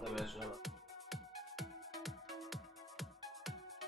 Adamaya şuna bak.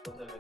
Adamaya.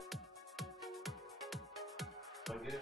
Bak geri.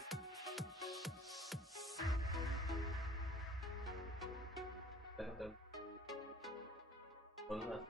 Ben atarım. Bana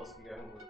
basın gelmiyor.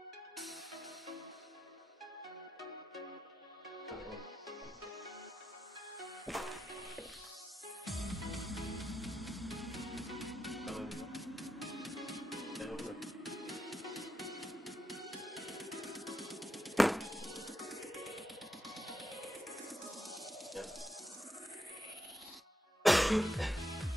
い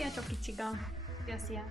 やちょっと違う。Szia, szia.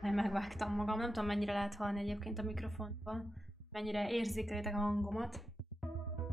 Nem megvágtam magam, nem tudom mennyire lehet hallani egyébként a mikrofontból. Mennyire érzékelitek a hangomat.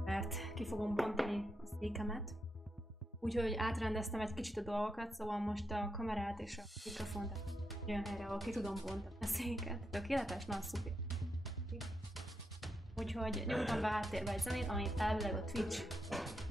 Mert ki fogom bontani a székemet. Úgyhogy átrendeztem egy kicsit a dolgokat, szóval most a kamerát és a mikrofont olyan helyre, ahol ki tudom bontani a széket. Tökéletes? Na, szuper. Úgyhogy nyomtam be háttérbe egy zenét, amit elvileg a Twitch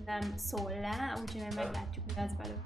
nem szól le, úgyhogy meglátjuk, mi lesz belőle.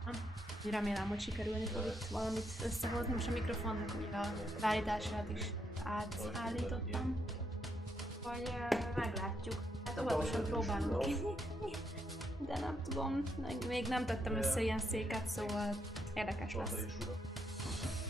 Remélem, hogy sikerülni fog itt valamit összehozni. Most a mikrofonnak ugye a beállítását is átállítottam. Vagy uh, meglátjuk. Hát óvatosan próbálom ki. De nem tudom, még nem tettem össze ilyen széket, szóval érdekes lesz.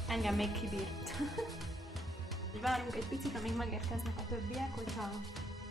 Engem még kibírt. Várunk egy picit, amíg megérkeznek a többiek, hogyha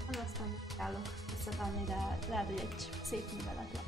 az aztán állok összetenni, de lehet, hogy egy szép művelet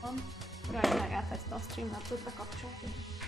van. Jaj, meg elfesztem a streamlapot bekapcsolni. Ja,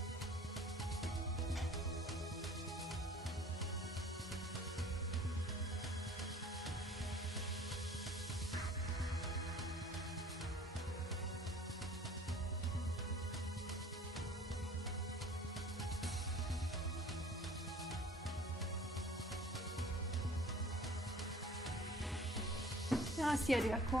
szia Diako!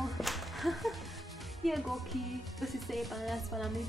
Diego ki! Köszi szépen, lesz valami.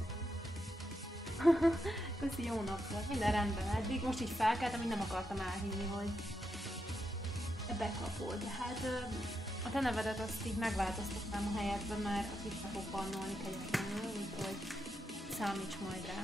Köszi, jó nap volt. Minden rendben. Eddig most így felkeltem, hogy nem akartam elhinni, hogy bekapod. Hát a te nevedet azt így megváltoztatnám a helyetben, mert azt is fog bannolni kegyetlenül, úgyhogy számíts majd rá.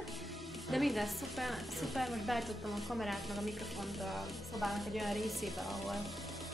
De minden szuper, szuper, most beállítottam a kamerát, meg a mikrofont a szobának egy olyan részébe, ahol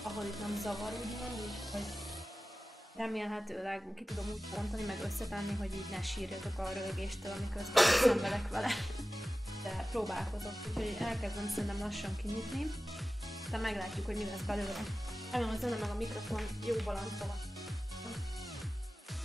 ahol itt nem zavar, úgymond, úgyhogy remélhetőleg ki tudom úgy teremteni, meg összetenni, hogy így ne sírjatok a rögéstől, miközben szenvedek vele. De próbálkozok, úgyhogy elkezdem szerintem lassan kinyitni. De meglátjuk, hogy mi lesz belőle. Remélem a zene meg a mikrofon jó balansza van.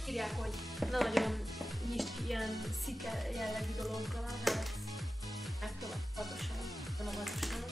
Írják, hogy ne nagyon nyisd ki ilyen szike jellegű dologgal, hát megpróbálom pontosan, óvatosan.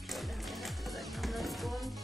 Úgyhogy remélhetőleg nem lesz gond.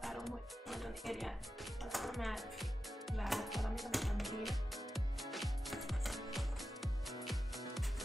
Próbálom, hogy nagyon érje. Aztán már vágok valamit, amit nem ír.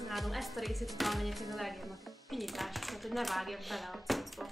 Imádom, ezt a részét utána egyébként a legjobbnak. Kinyitás, tehát hogy ne vágjak bele a cuccba.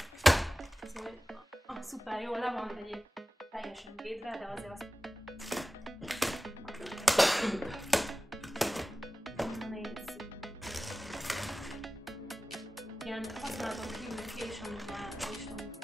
Hogy, ah, szuper, jó, le van egyébként teljesen védve, de azért azt. Ilyen használaton kívül késem, amit már is használtam,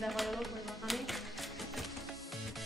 Bevajolok, hogy valami.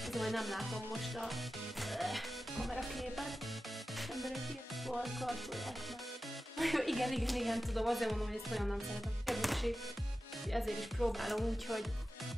Ez majd nem látom most a kameraképet. Emberek ilyen már. Jó, igen, igen, igen, tudom, azért mondom, hogy ezt nagyon nem szeretem. Kevésbé. Ezért is próbálom úgy, hogy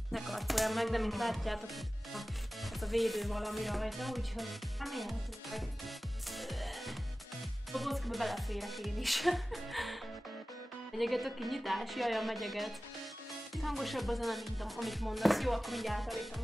ne karcoljam meg, de mint látjátok, ez a védő valami rajta, úgyhogy remélhetőleg doboz közben beleférek én is. Megyeget a kinyitás? Jaj, a megyeget. Hangosabb az nem, mint am- amit mondasz. Jó, akkor mindjárt átállítom.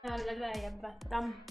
Elvileg lejjebb vettem.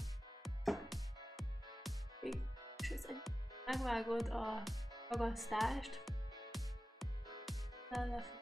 És ez egy... Megvágod a ragasztást. Lef-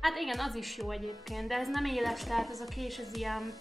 Hát igen, az is jó egyébként, de ez nem éles, tehát ez a kés, ez ilyen...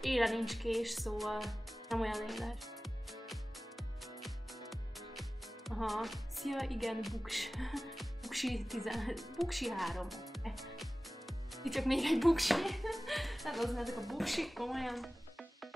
Éle nincs kés, szóval nem olyan éles. Aha, szia, igen, buks. Buksi 10... Buksi 3. Itt csak még egy buksi. Tehát az ezek a buksik, komolyan.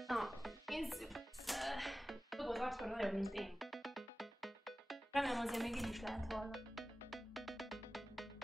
Na, nézzük. Dobod akkor olyan, mint én. Remélem azért még így is lehet hallani.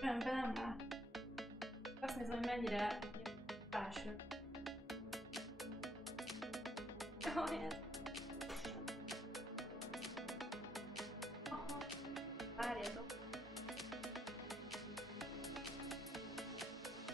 Nem, nem lát. Azt nézem, hogy mennyire felső. Jaj, ez... Aha. Várjatok.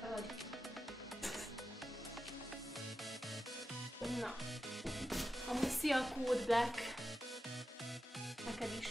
Vagy. Na. Amúgy szia Code Black. Neked is.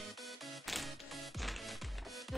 Ö,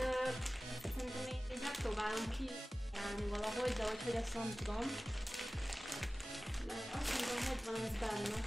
Szerintem én így megpróbálom kiállni valahogy, de hogy, hogy ezt nem tudom. Mert azt mondom, hogy van ez benne.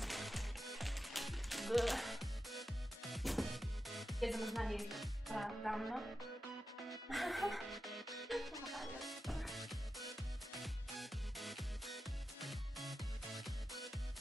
Bő. Érzem, az nehéz rámnak.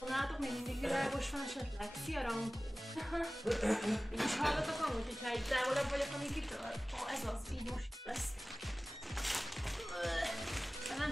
Nálatok még mindig világos van esetleg? Szia Rankó! Így is hallgatok amúgy, hogyha egy távolabb vagyok a Mikitől? Ó, ez az, így most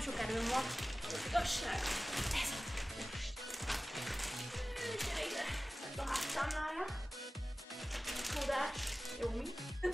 sok erőm van. Az igazság. Ez. Ez a háttámlája. Tudás. Jó mi?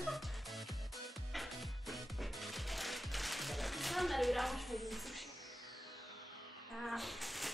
Nem rá most még nincs szükség.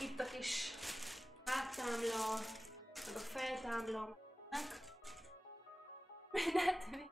Itt a kis háttámla, meg a mi?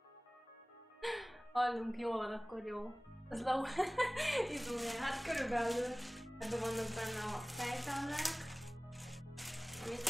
Hallunk, jól van, akkor jó. Az low. Izulja. Hát körülbelül ebben vannak benne a fejtámlák, amit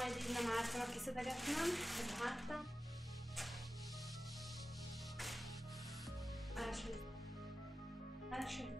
majd így nem ártana kiszedegetnem. Ez a háttam. Első. Első.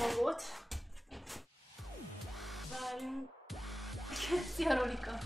Csomagot. Várjunk. Szia Rolika!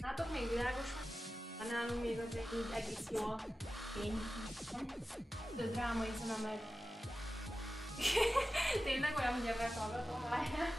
Látok még világos? Hát nálunk még azért így egész jó a fény. De drámai zene meg. Tényleg olyan, hogy ebben hallgatom várjál.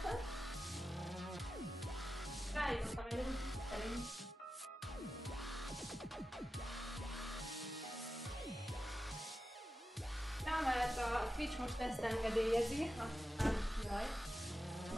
Twitch most ezt engedélyezi, aztán jaj.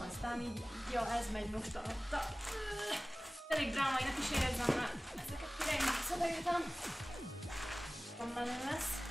Aztán így, ja, ez megy most alatta. Elég drámainak is érzem, mert ezeket tényleg megszedegetem. Van menő lesz.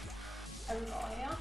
Az alja.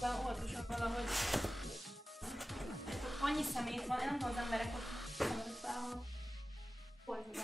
De óvatosan valahogy. Annyi szemét van, nem tudom az emberek ott szemetben. Hogy.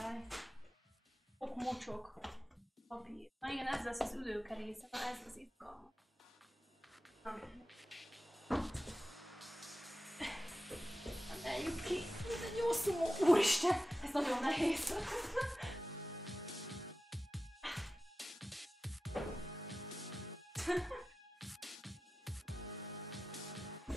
Ok mocsok. Papír. Na igen, ez lesz az ülőkerésze, na ez az izgalmas. Na, emeljük ki. Ez egy jó szumó. Úristen, ez nagyon nehéz.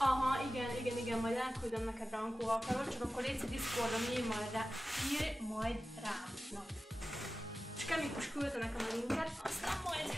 Aha, igen, igen, igen, majd elküldöm neked Rankó akarod, csak akkor légy Discordon írj majd, rá, írj majd rám. Na. És Kemikus küldte nekem a linket, aztán majd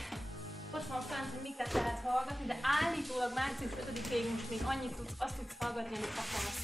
ott van fent, hogy miket lehet hallgatni, de állítólag március 5-ig most még annyit tudsz, azt tudsz hallgatni, amit akarsz.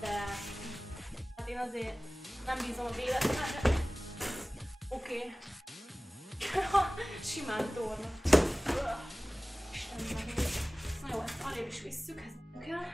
De hát én azért nem bízom a véletlenre. Oké. Okay. Simán torna. Isten. Na jó, ezt arrébb is visszük, ez nem kell.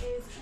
Jézus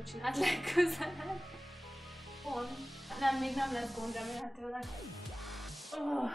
szögből csinált legközelebb. Pont. Nem, még nem lesz gond remélhetőleg. Oh.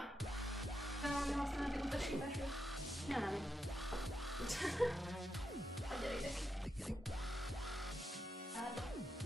Nem használhatok utasításra. Nem. Hagyja ide ki. Hát,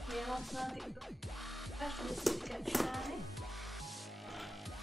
milyen használati utasításra, ezt kell csinálni.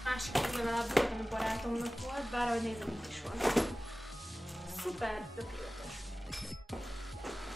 Másik legalább volt, ami barátomnak volt, bár ahogy nézem, itt is van. Szuper, tökéletes.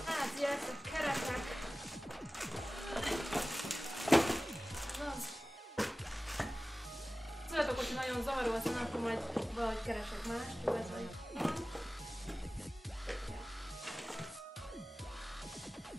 Hát, jöttek nagyon zavaró az, akkor majd valahogy keresek mást, jó ez vagy.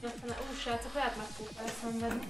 Aztán, ú, srácok, lehet meg fog elszenvedni.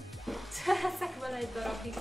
Ezek vele egy darabig.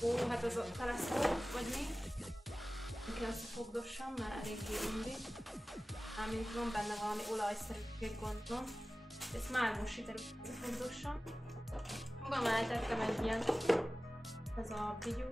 Ó, hát ez a teleszkóp, vagy mi? Ki kell összefogdossam, mert eléggé undi. Mármint van benne valami olajszerűség gondolom. Ezt már most sikerült összefogdossam. Magam eltettem egy ilyen, ez a vigyó.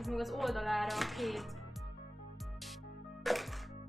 Ez meg az oldalára a két.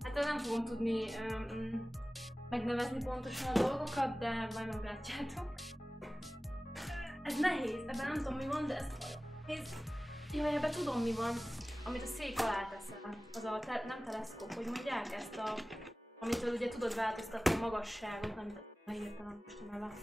Hát nem fogom tudni um, megnevezni pontosan a dolgokat, de majd meglátjátok. Ez nehéz, ebben nem tudom mi van, de ez nehéz. Jaj, ebben tudom mi van, amit a szék alá teszel. Az a, te, nem teleszkóp, hogy mondják ezt a Amitől ugye tudod változtatni a magasságot, nem megírtam most a neve.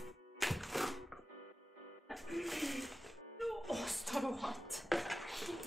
Azt a rohadt!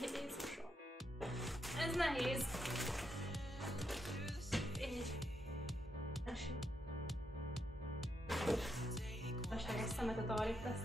Jézusom! Ez nehéz! Így. Esik. Most meg egy szemetet arrébb tesz.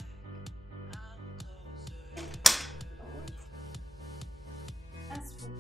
Ez fog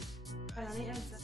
felelni ezzel.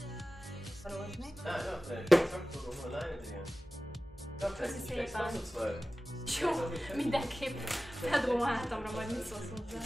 Valózni. Ah, ja, vielleicht. Ich sag so doch alleine, Zu zweit. Jó, mindenképp feldobom a hátamra, majd mit szólsz hozzá.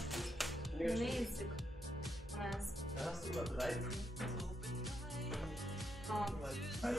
Nézzük. Van ez. Da hast du immer drei A weil eine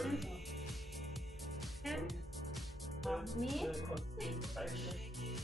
Mi?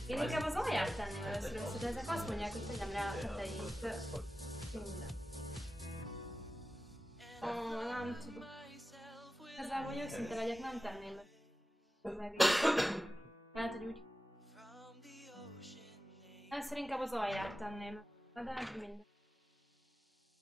Én inkább az alját tenném először össze, de ezek azt mondják, hogy tegyem rá a tetejét. Minden. Ó, nem tudom. Igazából, hogy őszinte legyek, nem tenném. Meg Lehet, hogy úgy... Először inkább az alját tenném. Na, de hát minden.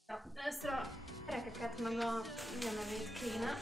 Ja, először a kerekeket meg a nevét kéne.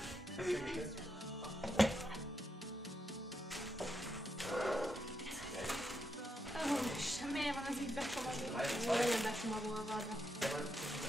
Miért van ez így becsomagolva? Legyen becsomagolva, de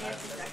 értitek.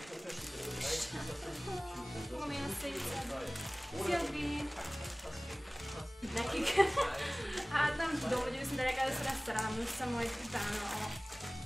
Fogom én a szépen. Szilvi! Nekik. hát nem tudom, hogy őszinte legyek, először ezt szerelem össze, majd utána a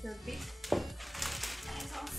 többit. Ez az.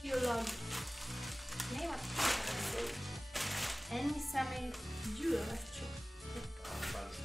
Csillag. Van? Ennyi szemét gyűlölet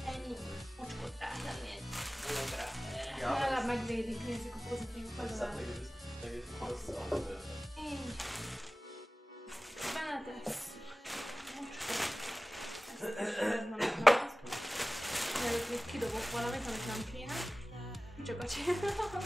Ennyi mocskot rátenni egy dologra. Ja. Legalább megvédik, nézzük a pozitív oldalát. hat eine gewisse, eine gewisse Kostenauslöser. Így. Beletesszük. Mielőtt még kidobok valamit, amit nem kéne. Csak a csinálom.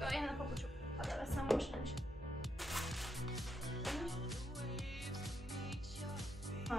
Én a papucsok leveszem most nem is.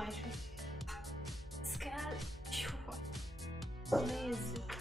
És ez. Kell. Jó. Nézzük.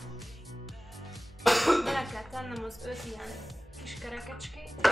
Bele kell tennem az öt ilyen kis kerekecskét.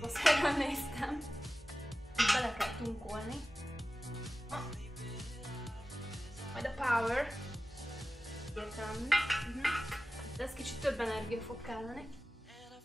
Azt erről néztem. Bele kell tunkolni. Power. Értelmű. Uh-huh. De ez kicsit több energia fog kelleni.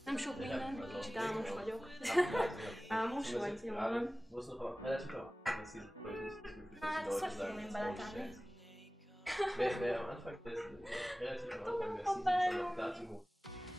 Nem sok minden, kicsit álmos vagyok. Álmos vagy? Jó van. Sagen, mir das ist beletenni.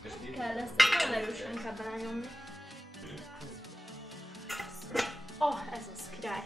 És ki? Kell ezt nagyon erősen kell belenyomni. Oh, ez az király.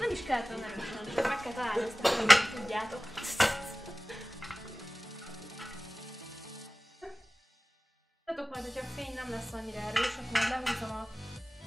Nem is kell olyan erősen, csak meg kell találni ezt a földet, tudjátok. Tudjátok majd, hogyha a fény nem lesz annyira erős, akkor majd lehúzom a...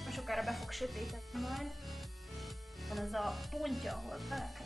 Nem sokára be fog sötétedni majd. Van ez a pontja, ahol bele kell.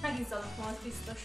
Megizzadok majd biztos.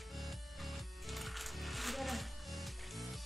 Gyere.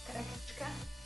Kerekecske.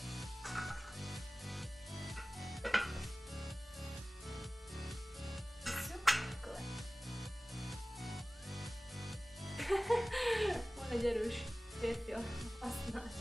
Van egy erős férfi, a használ,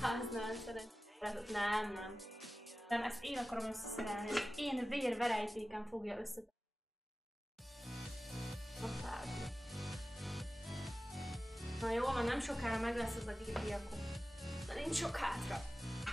háznál szerencsére. Nem, nem. Nem, ezt én akarom összeszerelni. Én vérverejtéken fogja össze. Na jó, van, nem sokára meg lesz az a gépi, akkor de nincs sok hátra.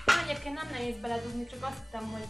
Na, egyébként nem nehéz beledugni, csak azt hittem, hogy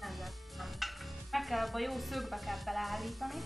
nem lesz. Meg kell abba jó szögbe kell beleállítani,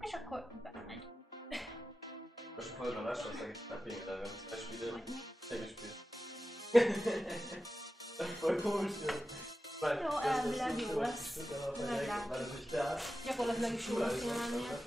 és akkor bemegy. Most földben lassan pénzzel, nem szes videó. Egész pénz. Akkor most jó. Már- Jó, elvileg jó lesz. Is. Gyakorlatilag is jó lesz jelennie.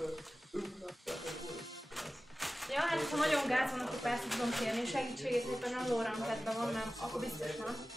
Ja, hát ha nagyon gáz van, akkor persze tudom kérni segítségét, éppen nem Laurent kedve van, nem, akkor biztos nem.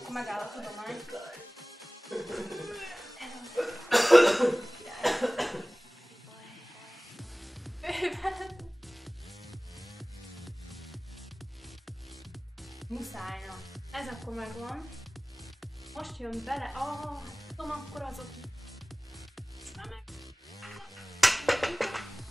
Akkor megáll a tudomány. Ez az. Király. Bőven. Muszáj, na. Ez akkor megvan. Most jön bele, ah, hát tudom, akkor azok.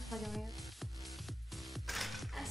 Nagyon jó. Ez.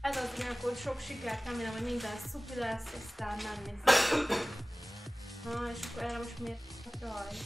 Ez az, hogy akkor sok sikert remélem, hogy minden szupi lesz, aztán nem néz. Na, és akkor erre most miért raj?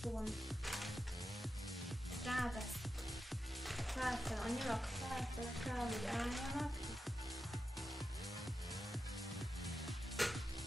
Pont. Rávesz. Felfel, a nyilak felfel kell, hogy álljanak.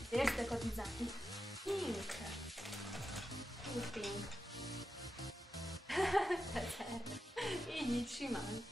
Értek a dizájn. Pink. Pink, pink. Teter. Így, így simán.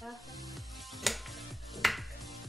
Felfel.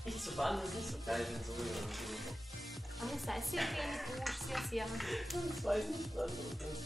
Így zu baden ist nicht so geil, wenn so jemand A muszáj. Szia, Kénikus, szia, szia. Das weiß ich nicht, was so ist.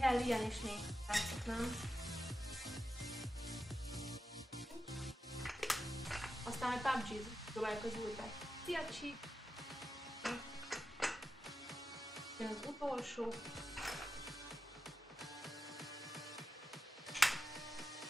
Kell ilyen is még. Látszik, nem? Aztán egy PUBG próbáljuk az újat. Szia, Csík! Jön az utolsó.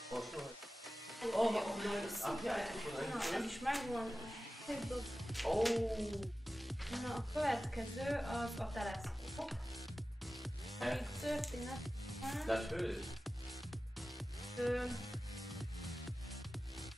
Oh, Oh, Abwehr Na, ez is megvan. Oh. Na, a következő az a teleszkóp. Hä? Itt történet van. Natürlich. Ö,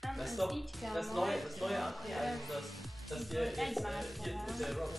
Nem, Das ez ist doch így kell das majd. neue, das neue Ö, Abwehr, das, das Így dir vagy jetzt, egymás äh, hier talán. ist der Rock.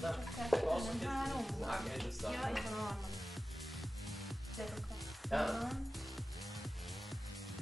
Na, Csak du kettő, brauchst nem jetzt három? diesen Arcade Stuff. Ja, itt van a harmadik. Gyerek a- Ja. Van.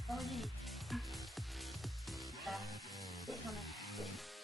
Ahogy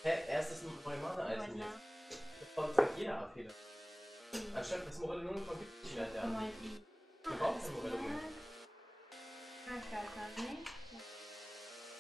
Hä, erst das neue Mana-Item Vagy hier. nem. Das kommt von jeder Abfeder. Így. Anstatt das Morello nur von Gipfel Akkor ja. majd így. Du Na, brauchst ezt ein Morello meg. mehr. Meg kell tenni.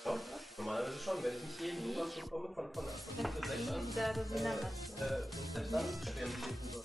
Doch, normalerweise schon. Wenn ich nicht jeden Lukas bekomme von, von Astrofite 6 an, Így, de az úgy nem lesz. jó. äh, und selbst dann schwärmen die drüber.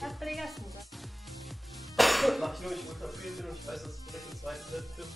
Hát pedig ezt mutat. Mach ich nur nicht ultra viel bin und ich weiß, dass es direkt im zweiten Level für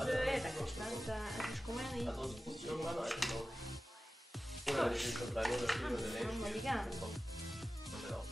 alle Ö, anderen Érdekes Lukas lesz, bekomme. de ez is komolyan így. Ansonsten muss ich irgendwann ein Item kaufen. Oder wenn ich den schon 3 oder 4 oder Hm, Lane mal spiele, egal. dann kommt kommt der auch.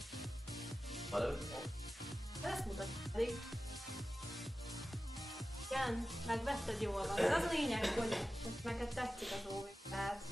Warte, auch. De ezt mutatja pedig. Igen, megvetted jól van. Az a lényeg, hogy neked tetszik az óvé. Tehát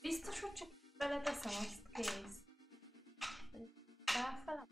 biztos, hogy csak beleteszem azt kész. Ráfele?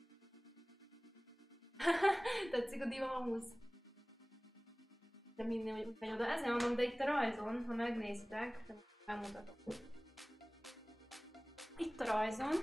Tetszik a divamusz? De minden, hogy úgy megy oda. Ezért mondom, de itt a rajzon, ha megnézitek, bemutatom. Itt a rajzon,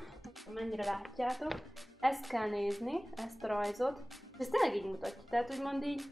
mennyire látjátok, ezt kell nézni, ezt a rajzot, és ezt tényleg így mutatja, tehát úgymond így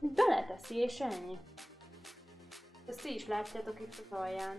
beleteszi, és ennyi. Ezt ti is látjátok itt az alján.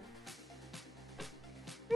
Hm,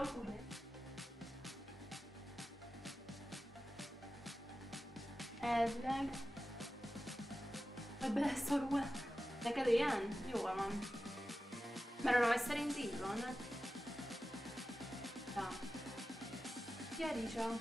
ez Elvileg. Hogy beleszorul. Neked ilyen? Jól van. Mert a rajz szerint így van. hát- Ja. Gerizsa.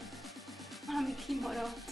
Valami kimaradt.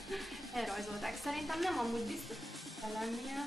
Elrajzolták. Szerintem nem amúgy biztos kell lennie.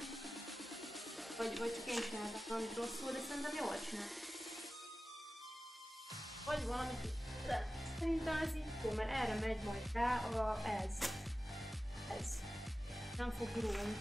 Vagy, vagy csak én csináltam valamit rosszul, de szerintem jól csinál. Vagy valami de Szerintem ez így jó, mert erre megy majd rá a ez. Ez. Nem fog gurulni.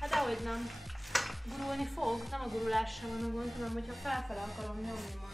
Hát dehogy nem. Gurulni fog, nem a gurulással van a gond, hanem hogyha felfele akarom nyomni majd.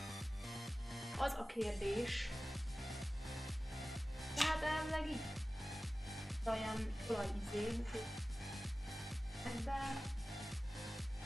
Az a kérdés. Tehát elvileg így. Olyan olajizé. De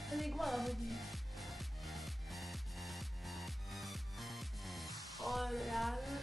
pedig valahogy. Aljára.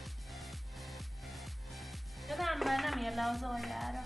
De nem, mert nem ér le az aljára.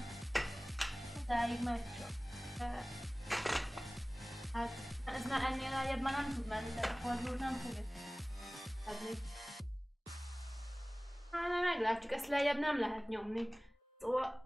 Odáig megy csak. De... Hát ez már ennél lejjebb már nem tud menni, de a fordulót nem fogja adni. Hát majd meglátjuk, ezt lejjebb nem lehet nyomni. Szóval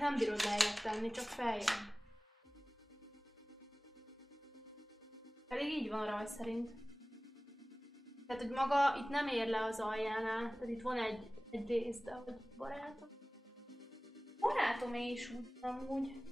nem bírod lejjebb tenni, csak feljebb. Pedig így van rajz szerint. Tehát, hogy maga itt nem ér le az aljánál, tehát itt van egy, egy rész, de hogy barátom. Barátom is úgy, amúgy.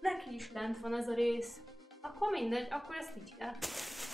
Neki is lent van ez a rész. Akkor mindegy, akkor ezt így kell.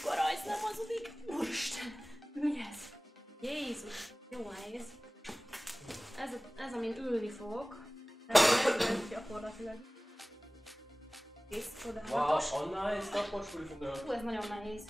Rajz nem hazudik. Úristen, mi ez? Jézus, jó. Ez, a- ez amin ülni fogok. Ez ez gyakorlatilag. Kész, Wow, csodálatos. oh nice, Stopwatch-Prüfung. Hú, ez nagyon nehéz.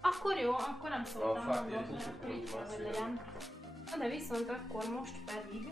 Akkor jó, akkor nem szóltam mert akkor így kell, hogy legyen. Na de viszont akkor most pedig.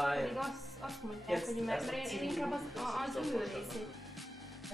Pedig azt, azt mondják, Jetzt hogy mert, erst mert én, zehn én inkább az, Minuten, a- az das ist ülő doch részét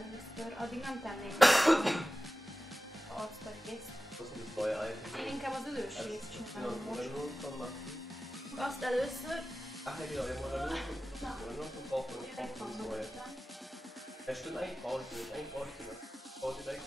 először, addig nem tenném azt a részt. Das ist das neue Item. Én inkább az ülős Also, részt genau, csinálom most. wenn du von machen. Azt először, Ach ja, genau, wir wollen nur von brauchen wir direkt brauchen van das neue. Ja, stimmt, eigentlich brauche ich nicht. Eigentlich brauche ich die nicht. Ich brauche direkt.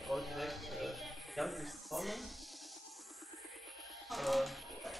Ich brauche direkt. Äh, ganz die Sonne. Äh,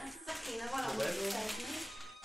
ezt be kéne valamit szedni.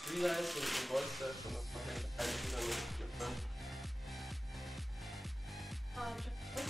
Realize und den Voice Test und das mache ich keine wieder mit. Ne? Ah, csak hogy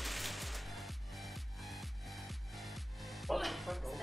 What the fuck? Warum?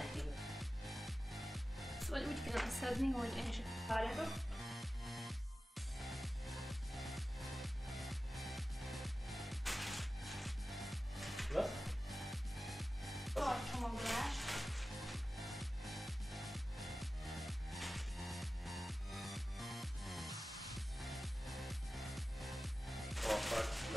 Ezt vagy úgy kéne szedni, hogy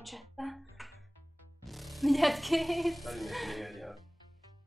Csettel. Mindjárt kész.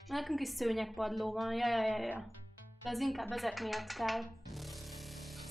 Nekünk is szőnyegpadló van, ja, ja, ja, ja. De ez inkább ezek miatt kell.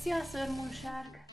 Szia, szörmúnsárk!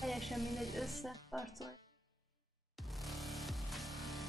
Teljesen mindegy, összetarcolj.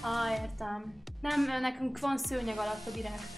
Á, értem. Nem, nekünk van szőnyeg alatt a direkt.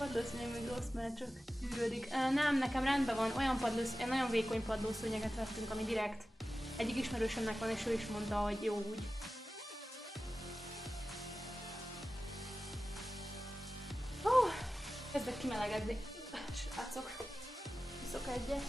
Padlószőnyeg még rossz, mert csak gyűrődik. Nem, nekem rendben van, olyan padlósz, én nagyon vékony padlószőnyeget vettünk, ami direkt egyik ismerősömnek van, és ő is mondta, hogy jó úgy. Hú, kezdek kimelegedni. Srácok, iszok egyet.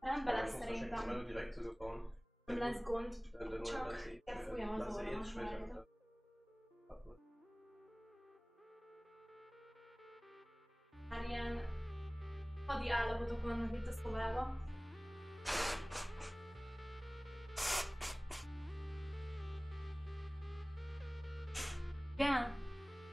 Rendben lesz szerintem. Nem lesz gond. Csak äh, fújjam az majd. Már ilyen hadi állapotok vannak itt a szobában. Igen?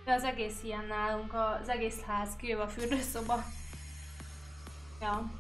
De az egész ilyen nálunk, az egész ház kijöv a fürdőszoba. Ja.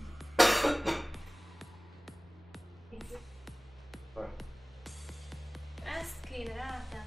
Rátenni.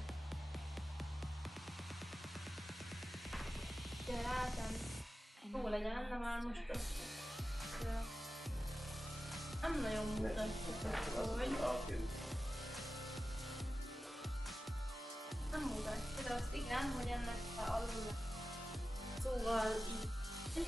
ráálltam. Jó legyen, de már most azt nem nagyon mutatja, hogy nem mutatja, de azt igen, hogy ennek te alul Szóval így.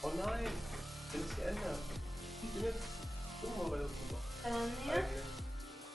Oh nein, bin ich geändert. Ich bin jetzt. Lennél. Eigentlich.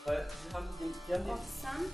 Weil die haben die, die haben die. Azt hiszem.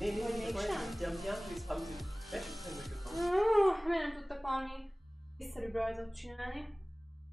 Nee, nee, Vagy nee, ich mégsem? meine, die haben die Antis, haben sie Wäschepenne genommen. Uh, miért nem tudtak valami észszerűbb rajzot csinálni?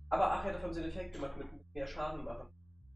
Aber ach ja, dafür haben sie einen Effekt gemacht mit mehr Schaden machen.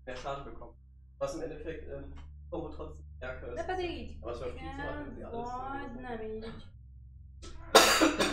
Mehr Schaden bekommen. Was im Endeffekt ähm, Combo trotzdem stärker De ist. pedig így Aber es wäre viel zu machen, wenn sie kell, alles so vagy gemacht nem hätten. így.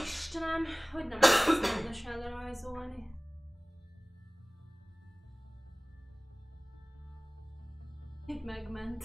Istenem, hogy nem lehet ezt rendesen lerajzolni? megment.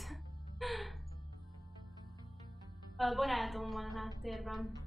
A barátom van a háttérben.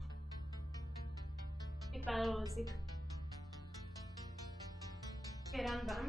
Itt felolózik. Oké, rendben.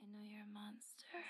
I know you're a monster.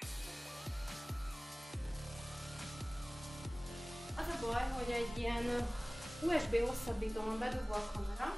Az a baj, hogy egy ilyen USB hosszabbítóban bedugva a kamera,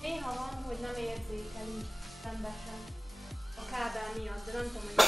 néha van, hogy nem érzékeli rendesen a kábel miatt, de nem tudom, hogy.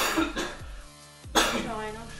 Sajnos.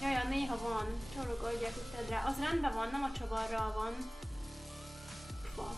Jaj, néha van, csorog, adják ütted rá. Az rendben van, nem a csavarral van. Fa.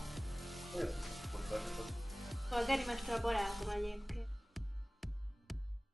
A Gerimester a barátom egyébként.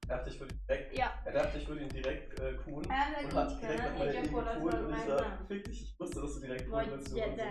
Er dachte, ich würde ihn direkt, Ja, er dachte, ich würde ihn direkt äh, kuhn. elvileg Und hat direkt kell, így Idee kuhn und ich sag, fick dich, ich wusste, dass du direkt kuhn Vagy willst. und de.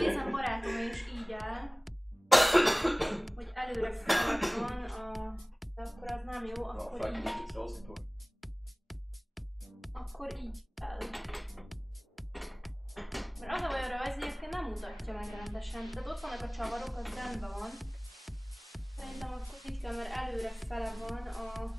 Nézem, barátom is így áll, hogy előre van a... De akkor az nem jó, Ja, akkor ich így, akkor így fel. Mert az a baj, a rajz egyébként nem mutatja meg rendesen. Tehát ott vannak a csavarok, az rendben van. Szerintem akkor így kell, mert előre fele van a...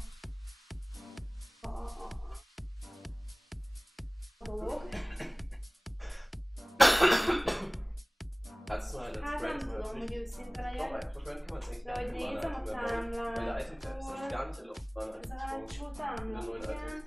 a, a, a dolog. Halt als Hát nem tudom, hogy őszinte legyek. das gar nicht erlaubt, waren Ez a hátsó támla, igen.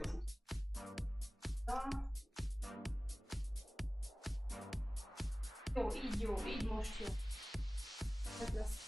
Jó, így jó, így most jó. Ez lesz.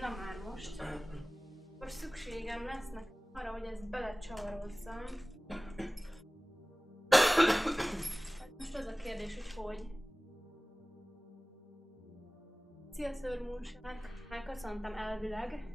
Na már most. Most szükségem lesz nekem arra, hogy ezt belecsavarozzam. Hát Most az a kérdés, hogy hogy. Szia szörmúság! Megköszöntem elvileg.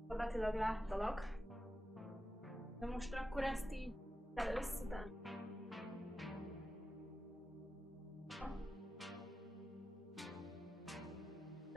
Gyakorlatilag láttalak. De most akkor ezt így kell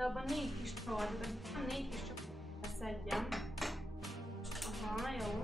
De abban négy kis de nem négy kis csak szedjem. Aha, jó.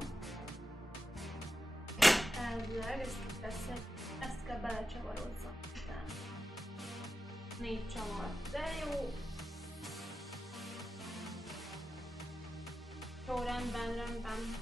Elvileg ezt szedni. Ezt kell belecsavarozzam. Négy csavar. De jó. Jó, rendben, rendben.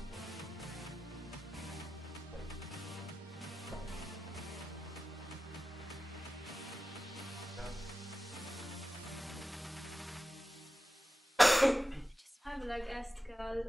Elvileg ezt kell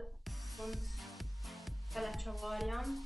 pont belecsavarjam.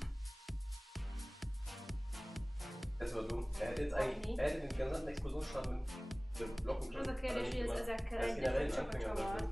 War dumm. Er hätte jetzt eigentlich, er hätte den gesamten Explosionsschaden mit dem blocken können. a kérdés, Aber hogy nicht ez gemacht. ezekkel Er ist generell egyet ein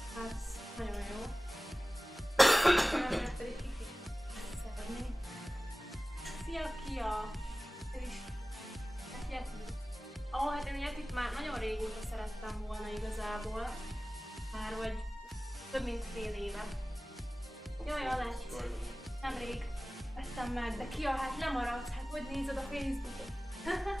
ki a hát lemaradsz, hát hogy nézed a Facebookot?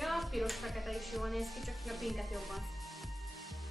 ja, a piros-fekete is jól néz ki, csak a pinket jobban.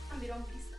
Nem bírom kisztani.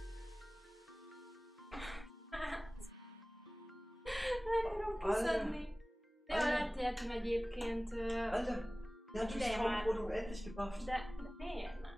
Nem bírom kiszedni. Ja, Alter. letéltem egyébként, Alter, ja mal. Traumbrot unendlich gebufft. de miért nem?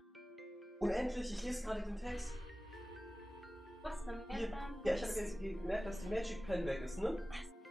Unendlich, ich lese gerade den Text. Nem Hier, értem. ja, ich habe jetzt gemerkt, dass die Magic Pen weg ist, ne?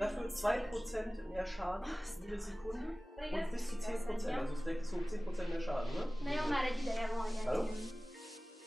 Dafür 2% mehr Schaden jede Sekunde Pedig und ezt bis zu is 10%. kiveszed, ja? Also es deckt so 10% mehr Schaden, ne? Na jó, már egy ideje van Hallo? jegyén.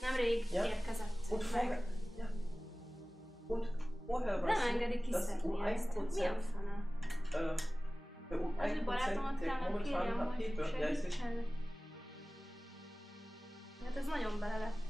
Nemrég Ja? érkezett. Und vorher, ja. Und vorher war Nem es engedik so, dass kiszedni um ezt. Hát Mi a 1%, fene? äh, der um Az ő 1% barátomat der kell momentanen megkérjem, hogy HP-Wert, ja, ich sehe segítsen. Hát ez nagyon bele lett.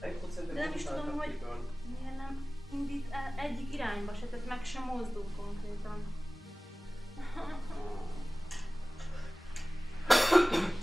1% der De nem is momentanen tudom, hogy- HP-Burn. Miért nem indít el egyik irányba se, tehát meg sem mozdul konkrétan.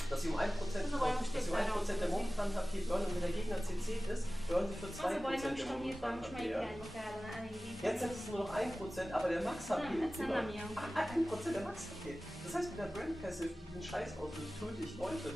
Dass sie um 1%, Also, dass sie um da 1% der drauf. momentanen HP burnen und wenn der Gegner CC ist, burnen sie für Az a baj, nem 2% is der HP. melyik Ja? Jetzt sind es nur noch 1%, aber der Max-HP Nem, ist über nem jön. Ah, 1% der Max-HP. Das heißt, mit der Brand Passive, die den Scheiß auslöst, töte ich Leute.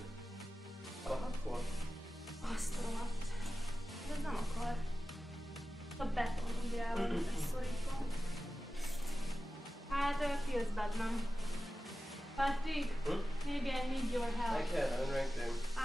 Aber hardcore. Azt a rohadt. De ez nem akar. A beton ugyával ezt szorítom. Uh, feels bad, nem? Patrick, Hm? maybe I need your help. I can, I'm in rank.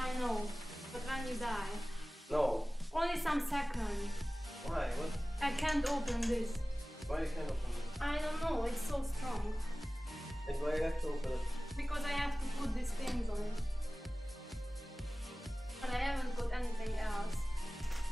I know, but when you die, No. only some seconds. Why? What? I can't open this. Why you can't open it? I don't know, it's so strong. And why you have to open it? Because I have to put these things on it. And I haven't got anything else.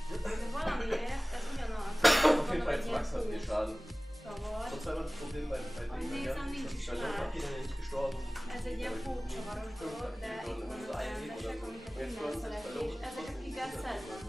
De valamiért ez ugyanaz. Auf jeden Fall jetzt Max hat viel Schaden. Wäre das Problem bei, bei dem, nicht die bei Schlag. Lockpapier dann nicht gestorben sind. Ez egy ilyen furcsavaros dolog, de itt van az elmesek, amiket minden szeretni, és ezeket ki kell szednem.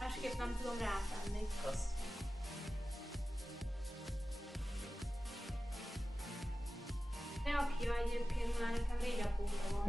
Másképp nem tudom rátenni. Krass. Reakja egyébként már nekem régebb óta van.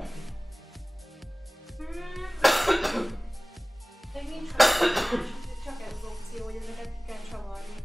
Még nincs csak ez az opció, hogy ezeket ki kell csavarni.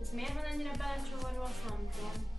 Ez miért van ennyire belecsavarva, azt nem tudom.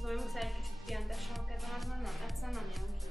Vagy muszáj egy kicsit kientessem a kezemet, mert nem, egyszerűen nem jön ki.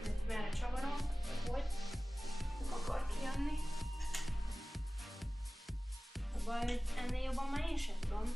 Úgyhogy merre csavarom, hogy nem akar kijönni. A baj, hogy ennél jobban már én sem tudom.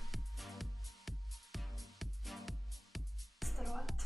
Ezt a rohadt.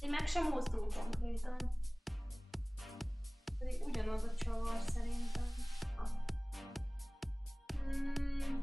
Én meg sem mozdul konkrétan. Pedig ugyanaz a csavar szerintem. Ah. Hmm,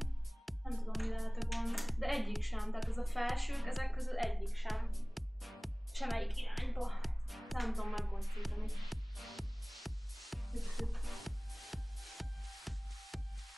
nem tudom mi lehet a gond. De egyik sem, tehát ez a felsők, ezek közül egyik sem. Semmelyik irányba. Nem tudom. Hüp-hüp.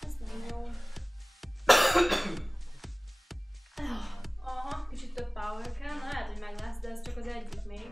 Ez nem jó. Aha, kicsit több power kell, na lehet, hogy meg lesz, de ez csak az egyik még.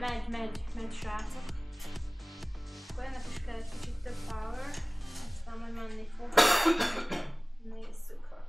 Megy, megy, megy srácok. Akkor ennek is kell egy kicsit több power, aztán majd menni fog. Nézzük. A.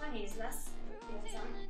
Nehéz lesz, érzem.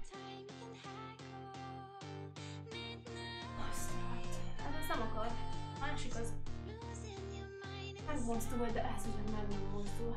Azt a. Hát ez nem akar. Másik az megmozdul, de ez ugye meg nem mozdul.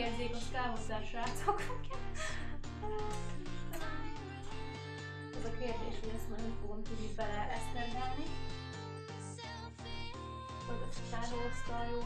Lyukérzék, az kell hozzá, srácok. Ez a kérdés, hogy ezt már nem fogom tudni bele esztergelni. Az a tárolóasztal jó.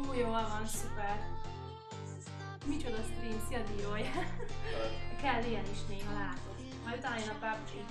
Ú, jól van, szuper. Micsoda stream, szia dírója. Kell ilyen is néha látod. Majd utána jön a PUBG.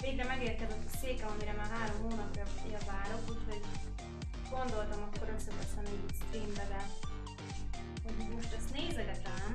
Végre megérkezett a széke, amire már három hónapja várok, úgyhogy gondoltam akkor összeveszem így streambe, de hogy most ezt nézegetem.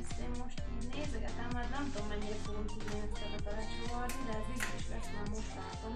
Ezt én most így nézegetem, mert nem tudom mennyire fogom tudni ezt ebbe belecsavarni, de ez biztos lesz, már most látom.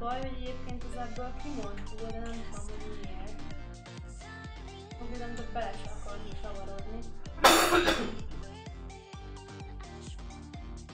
Baj, hogy egyébként az ebből kimozdul, de nem tudom, hogy miért. Hogy nem tudok bele se akarni csavarodni.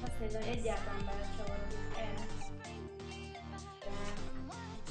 Azt nézem, hogy egyáltalán bele csavarodik-e.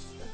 De...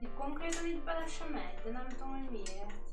Itt konkrétan így bele sem megy, de nem tudom, hogy miért.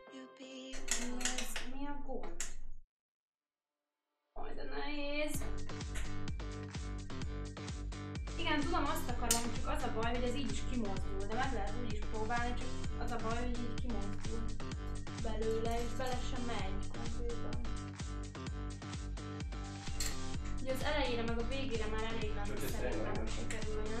Végére már elég lenne szerintem, sikerülne.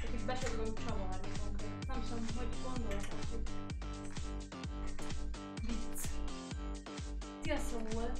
Csak itt be tudom csavarni konkrétan. Nem tudom, hogy gondoltam, hogy vicc. Szia Szóval!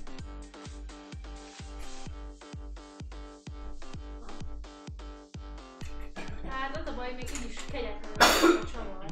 Hát az a baj, még így is kegyetlenül a csavar.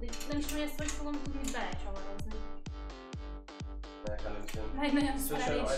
De nem is hogy ezt hogy fogom tudni belecsavarozni. Megy nagyon szerelés.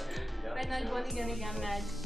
Megy nagyban, igen, igen, megy.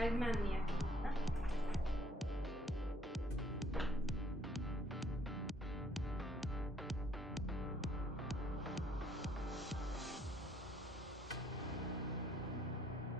Elvileg mennie kéne.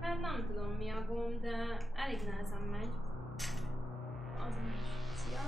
Hát nem tudom mi a gond, de elég nehezen megy. Az. Szia.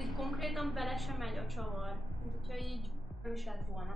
Így konkrétan bele sem megy a csavar. Hogyha így nem is lett volna.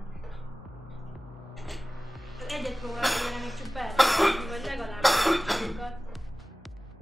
Egyet próbálok vele még csak betenni, vagy legalább a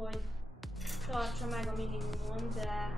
hogy tartsa meg a minimumon, de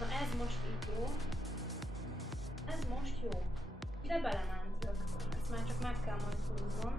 na ez most így jó. Ez most jó. Ide belement rögtön, ezt már csak meg kell majd húznom.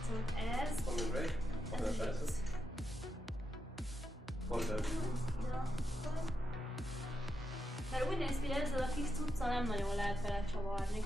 Viszont ez, ez itt. Ja. Mert úgy néz ki, hogy ezzel a kis cuccal nem nagyon lehet belecsavarni.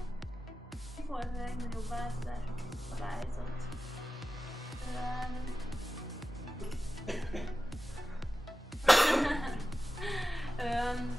Mi volt a legnagyobb változás a szabályzat? Öm,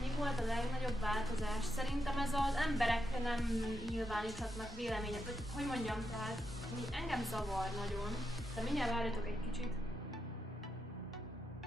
mi volt a legnagyobb változás? Szerintem ez az emberek nem nyilváníthatnak véleményet, vagy hogy mondjam, tehát mi, engem zavar nagyon. De mindjárt várjatok egy kicsit.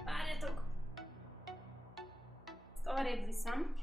Várjatok! Ezt arrébb viszem.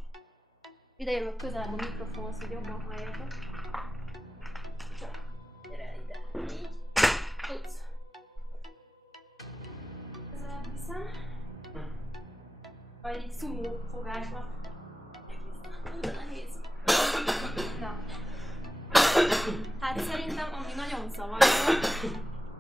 Ide jövök közelebb a mikrofonhoz, hogy jobban halljatok. Gyere Tudsz. Viszem. Vagy egy szumó fogásba. Nehéz. Na. Hát szerintem, ami nagyon zavaró,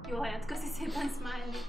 jó hajat, köszi szépen, Smiley.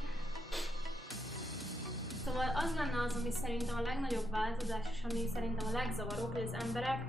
Szóval az lenne az, ami szerintem a legnagyobb változás, és ami szerintem a legzavaróbb, hogy az emberek,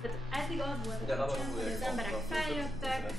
tehát eddig az volt a Twitch-en, hogy az emberek feljöttek,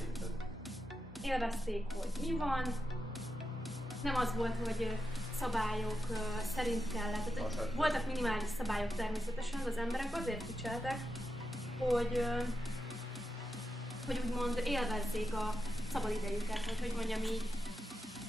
élvezték, hogy mi van. Nem az volt, hogy szabályok szerint kellett. Tehát, voltak minimális szabályok természetesen, de az emberek azért ficseltek, hogy, hogy úgymond élvezzék a szabadidejüket, vagy hogy mondjam így,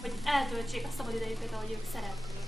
hogy eltöltsék a szabadidejüket, ahogy ők szeretnék.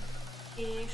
És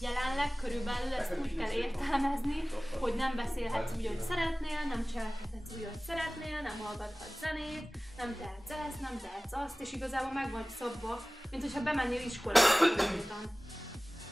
jelenleg körülbelül ezt úgy kell értelmezni, hogy nem beszélhetsz úgy, hogy szeretnél, nem cselekedhetsz úgy, hogy szeretnél, nem hallgathatsz zenét, nem tehetsz ezt, nem tehetsz azt, és igazából meg vagy szabva, mint hogyha bemennél iskolába.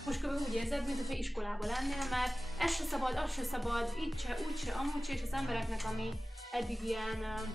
Most kb. úgy érzed, mint hogyha iskolában lennél, mert ez se szabad, az se szabad, itt se, úgy se, amúgy se, és az embereknek, ami eddig ilyen,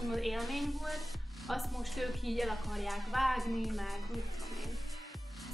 úgymond élmény volt, azt most ők így el akarják vágni, meg mit tudom én.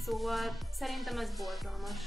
Szóval szerintem ez borzalmas.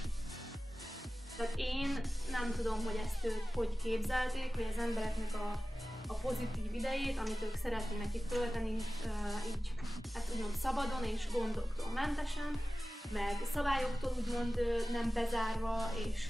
Tehát én nem tudom, hogy ezt ők hogy képzelték, hogy az embereknek a, a pozitív idejét, amit ők szeretnének itt tölteni, így hát úgymond szabadon és gondoktól mentesen, meg szabályoktól úgymond nem bezárva, és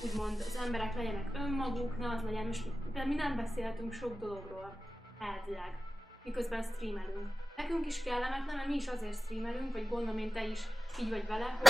úgymond az emberek legyenek önmaguk, ne az legyen, most például mi nem beszéltünk sok dologról elvileg, miközben streamelünk. Nekünk is kellemetlen, mert mi is azért streamelünk, vagy gondolom én te is így vagy vele, hogy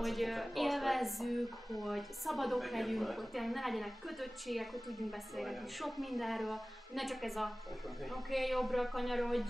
hogy élvezzük, hogy szabadok legyünk, hogy tényleg ne legyenek kötöttségek, hogy tudjunk beszélgetni sok mindenről, hogy ne csak ez a oké, okay, jobbra kanyarodj,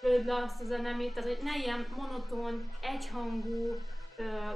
lőd le azt a zenemét, tehát hogy ne ilyen monoton, egyhangú,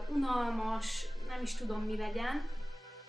unalmas, nem is tudom mi legyen,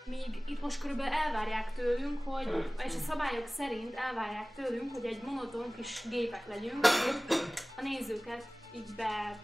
míg itt most körülbelül elvárják tőlünk, hogy, és a szabályok szerint elvárják tőlünk, hogy egy monoton kis gépek legyünk, a nézőket így be,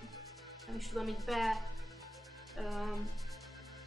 nem is tudom, így be, ö,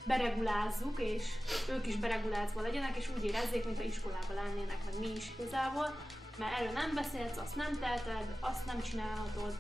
beregulázzuk, és ők is beregulázva legyenek, és úgy érezzék, mint a iskolában lennének, meg mi is igazából, mert erről nem beszélsz, azt nem telted, azt nem csinálhatod,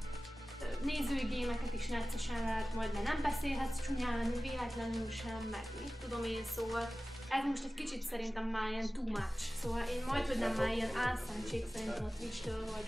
nézői gémeket is neccesen lehet majd, mert nem beszélhetsz csúnyán, véletlenül sem, meg mit tudom én, szóval ez most egy kicsit szerintem már ilyen too much. Szóval én majd, hogy nem már ilyen álszentség szerintem a Twitch-től, hogy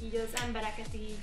így az embereket így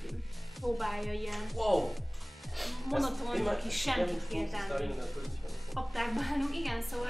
próbálja ilyen Wow! Monoton kis semmit tenni. Aptákba állunk, igen, szóval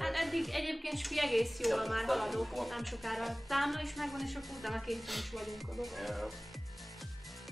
hát eddig egyébként Spi egész jól már haladok, nem sokára támla is megvan, és akkor utána készen is vagyunk a dolgok.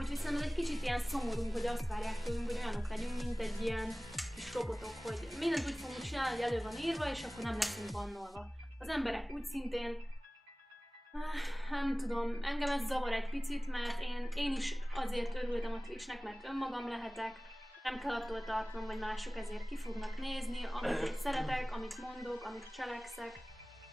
Úgyhogy szerintem egy kicsit ilyen szomorú, hogy azt várják tőlünk, hogy olyanok legyünk, mint egy ilyen kis robotok, hogy mindent úgy fogunk csinálni, hogy elő van írva, és akkor nem leszünk bannolva. Az emberek úgy szintén, nem tudom, engem ez zavar egy picit, mert én, én is azért örültem a Twitchnek, mert önmagam lehetek, nem kell attól tartanom, hogy mások ezért ki fognak nézni, amit szeretek, amit mondok, amit cselekszek,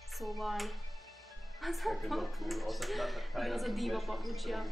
szóval... Az a papucs, Az a diva papucsja.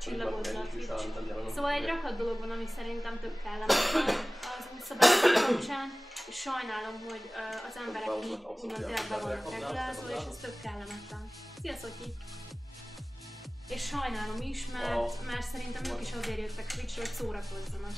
csillagozza. Szóval egy rakat dolog van, ami szerintem tök kellemetlen az új szabályok kapcsán, és sajnálom, hogy az emberek így úgymond tényleg be vannak regulázva, és ez tök kellemetlen. Szia Szotyi! És sajnálom is, mert, mert szerintem ők is azért jöttek Twitchre, hogy szórakozzanak.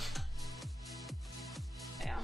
Ja.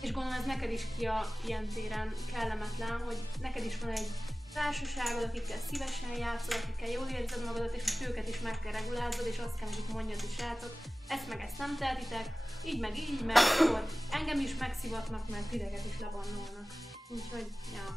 És gondolom ez neked is ki a ilyen téren kellemetlen, hogy neked is van egy társaságod, akikkel szívesen játszol, akikkel jól érzed magadat, és most őket is meg kell reguláznod, és azt kell nekik mondjad is srácok, ezt meg ezt nem tehetitek, így meg így, mert akkor engem is megszivatnak, mert titeket is lebannolnak. Úgyhogy, ja.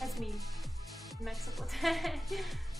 Ez mi? Megszokott.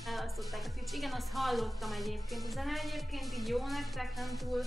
Elasztották a Twitch. Igen, azt hallottam egyébként. A zene egyébként így jó nektek, nem túl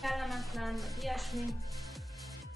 kellemetlen, vagy ilyesmi.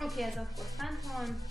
Oké, ez akkor fent van.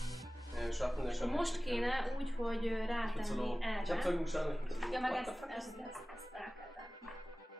Most kéne úgy, hogy rátenni erre. Ja, meg ezt, ezt, ezt, ezt rá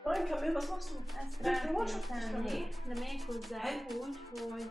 kell. Nein, Camille, was machst du? Ezt De rá most kell is tenni, de még hozzá úgy, hogy...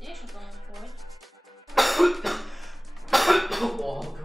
Én sem tudom, hogy. Oh Gott.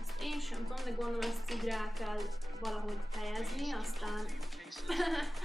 Ezt én sem tudom, de gondolom ezt így rá kell valahogy fejezni, aztán...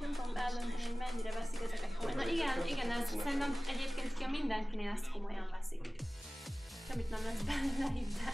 nem tudom eldönteni, hogy mennyire veszik ezeket komolyan. Na igen, igen, ez szerintem egyébként ki a mindenkinél ezt komolyan veszik. semmit nem lesz belőle itt, de...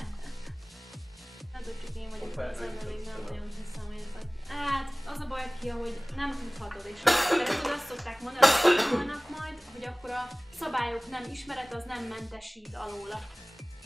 Hogy csak én vagyok az, még nem nagyon hiszem, hogy ez a- Hát, az a baj ki, hogy nem tudhatod, és tudod, azt szokták mondani, hogy majd, hogy akkor a szabályok nem ismeret, az nem mentesít alóla.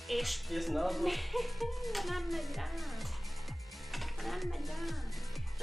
És Nase. nem megy rá. Nem megy rá.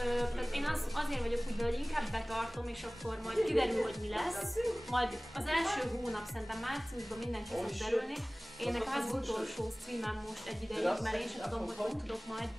Ö, én az, azért vagyok úgy, hogy inkább betartom, és akkor majd kiderül, hogy mi lesz. Majd az első hónap, szerintem márciusban mindenki Oh, fog shit. derülni. Én nekem az utolsó streamem most egy De ideig, mert én sem tudom, hogy hogy tudok majd.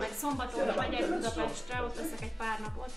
Meg szombaton megyek Budapestre, ott leszek egy pár napot.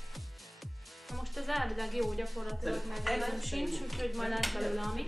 Na most ez elvileg jó gyakorlatilag, meg ezem sincs, úgyhogy majd lesz belőle ami.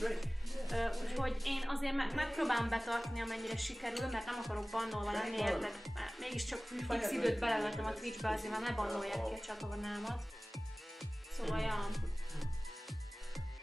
Ö, Úgyhogy én azért me- megpróbálom betartani, amennyire sikerül, mert nem akarok bannolva lenni, érted? Mert Mégiscsak x időt belevettem a Twitchbe, azért már ne bannolják ki a csatornámat. Szóval, ja.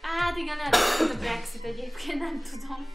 Hát igen, lehet, a Brexit egyébként, nem tudom.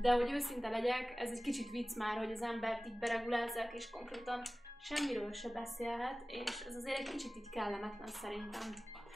De hogy őszinte legyek, ez egy kicsit vicc már, hogy az embert így beregulázzák, és konkrétan semmiről se beszélhet, és ez azért egy kicsit így kellemetlen szerintem.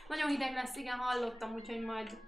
Nagyon hideg lesz, igen, hallottam, úgyhogy majd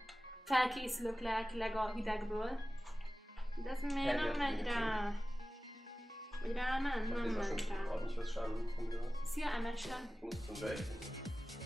felkészülök lelkileg a hidegből. De ez miért nem megy rá? Vagy rámen? Nem ment rá. Szia, Emesen!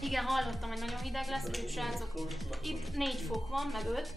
Igen, hallottam, hogy nagyon hideg lesz, úgyhogy srácok, itt 4 fok van, meg 5,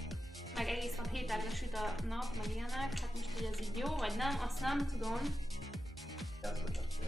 meg egész nap hétágra süt a nap, meg ilyenek. Hát most, hogy ez így jó, vagy nem, azt nem tudom,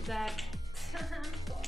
de nem tudom.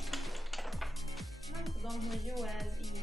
Nem tudom, hogy jó ez így.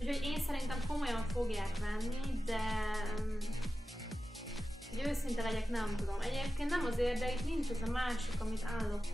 Úgyhogy én szerintem komolyan fogják venni, de mm, hogy őszinte legyek, nem tudom. Egyébként nem azért, de itt nincs ez a másik, amit állok.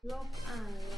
Lok állok.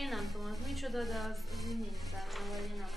Én nem tudom, az micsoda, de az, az nincs benne, vagy én nem.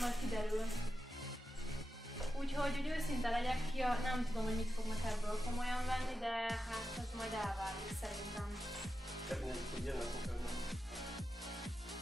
Majd kiderül. Úgyhogy, hogy őszinte legyek, ja, nem tudom, hogy mit fognak ebből komolyan venni, de hát ez majd elválik szerintem. Nicht probieren lassen können.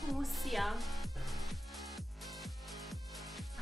Hú, szia!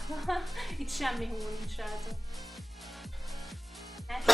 Itt semmi hú nincs. Hát,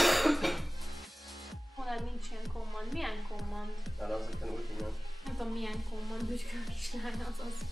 Honnan nincs ilyen command? Milyen command? Du keine Ulti mehr. Nem tudom milyen command, úgy kell kislány az az.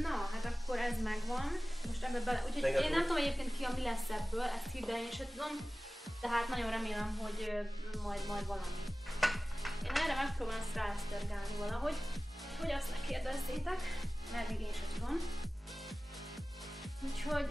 Na, hát akkor ez megvan. Most ebbe bele... Úgyhogy én nem tudom egyébként ki a mi lesz ebből, ezt hidd el, én sem tudom. De hát nagyon remélem, hogy majd, majd valami. Én erre megpróbálom ezt rásztergálni valahogy. Hogy azt ne kérdezzétek, mert még én sem tudom. Úgyhogy...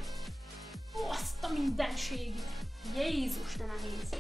Ó, azt a mindenségit! Jézus, de nehéz!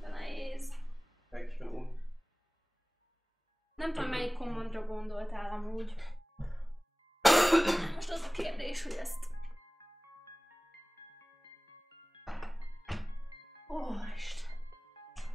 de nehéz! Um. Nem tudom, melyik kommandra gondoltál amúgy. Most az a kérdés, hogy ezt... Ó, Isten.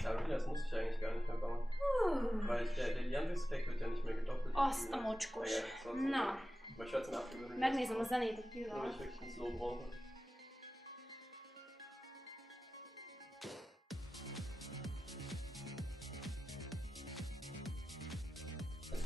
Ja, aber das muss ich eigentlich gar nicht mehr bauen. Hú, Weil der, der Liandis-Effekt wird ja nicht mehr gedoppelt. Azt a mocskos. Ja, Na, Aber ich werde es mir abgewöhnen. megnézem a zenét egy Wenn pillanat. ich wirklich brauche.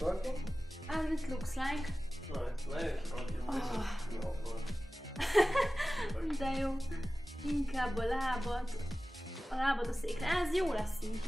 Working? And it looks like... Brauche die Oh. De jó. Inkább a lábad. A lábad a székre. Ez jó lesz így.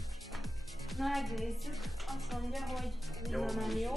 Na, megnézzük. Azt mondja, hogy ez Jó, innen nem jó.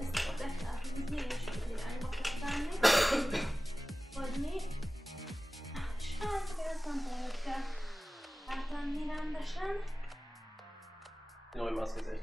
Ezt be kell húzni, és irányba kell tenni. Vagy mi? És hát, ezt nem tudom, hogy kell átenni rendesen. Die neue Maske ist echt.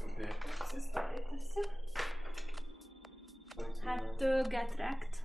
Hát, uh, get wrecked.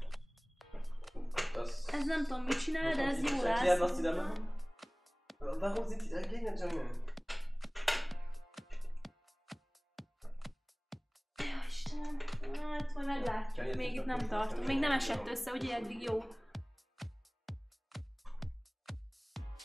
Das. Ez nem tudom mit csinál, de ez jó Erklären, was lesz. die da machen? Warum sind die da gegen den Jungle? Jó Istenem, hát majd meglátjuk. Még itt nem kell Még nem esett össze, ugye eddig jó.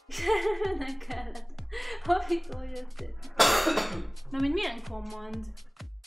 nem kellett. Havitól jöttél. Na, hogy milyen command?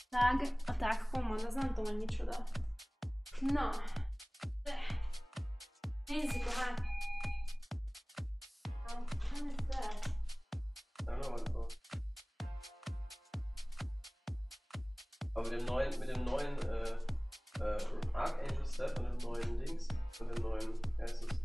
Tag, a tag command, az nem tudom, hogy micsoda. Na. Nézzük a hát. Nem is lehet. What it's called. Aber mit dem neuen, mit dem neuen äh, äh, Archangel Step und dem neuen Dings und dem neuen, wie heißt es?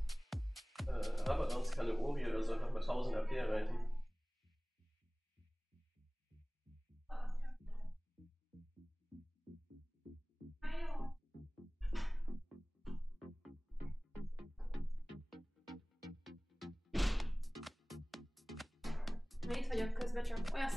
Äh, Rabadons kann eine Ori oder so einfach mal 1000 AP erreichen.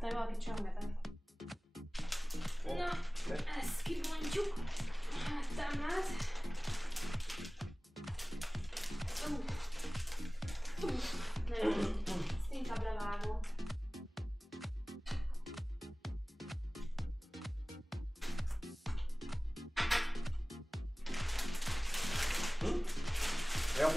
Hogy valaki csöngetek. Na, ezt kibontjuk. Hát, támlát.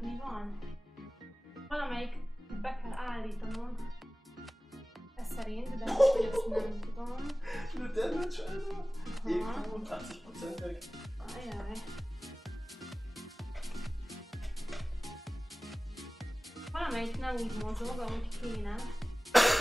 Vagy mi van. Valamelyik be kell állítanom. Ez szerint, de hogy ezt nem tudom. Nur Damage, Alter. Aha. EQ 80% weg. Ajaj. Valamelyik nem úgy mozog, ahogy kéne.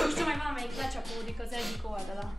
Most meg valamelyik lecsapódik az egyik oldala.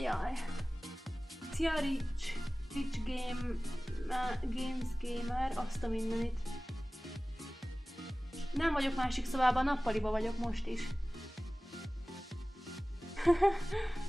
Jaj. Rich, Rich Game, Games Gamer, azt a mindenit. Nem vagyok másik szobában, nappaliba vagyok most is.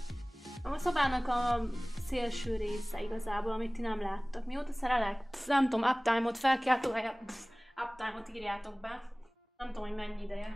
A szobának a szélső része igazából, amit ti nem láttak. Mióta szerelek? Pff, nem tudom, uptime-ot felkiáltó uptime-ot írjátok be. Nem tudom, hogy mennyi ideje.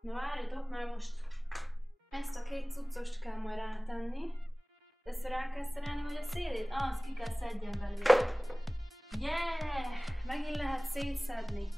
Na várjatok, mert most ezt a két cuccost kell majd rátenni. Ezt rá kell szerelni, vagy a szélét? Ah, azt ki kell szedjen belőle. Yeah! Megint lehet szétszedni.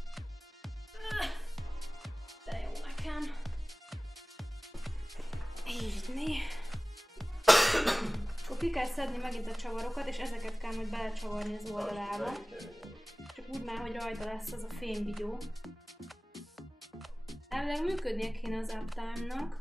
De jó nekem. Így Akkor ki kell szedni megint a csavarokat, és ezeket kell majd belecsavarni az oldalába. Csak úgy már, hogy rajta lesz az a fémvigyó. Elvileg működnie kéne az uptime-nak.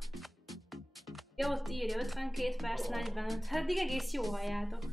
Ja, ott írja 52 perc, 45. Hát eddig egész jó halljátok.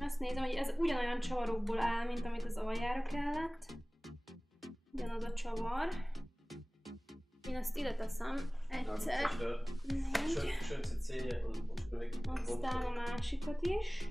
Azt nézem, hogy ez ugyanolyan csavarokból áll, mint amit az aljára kellett. Ugyanaz a csavar. Én ezt ide teszem egyszer, négy, aztán a másikat is.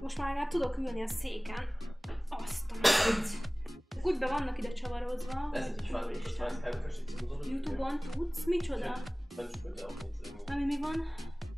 Most már legalább tudok ülni a széken. Azt a. Úgy be vannak ide csavarozva. Unterschied zum Solo. Youtube-on tudsz? Micsoda? Irgendwie. Ami mi van?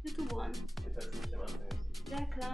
Youtube-on? Echt-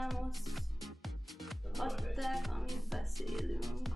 adták, amit beszélünk.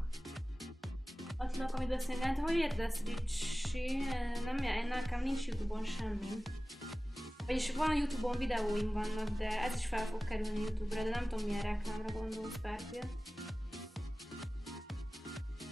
Adtak, amit beszélünk. Hát hogy értesz, Ricsi? Nem, én nekem nincs Youtube-on semmi. Vagyis van Youtube-on videóim vannak, de ez is fel fog kerülni Youtube-ra, de nem tudom milyen reklámra gondolsz, Párfél.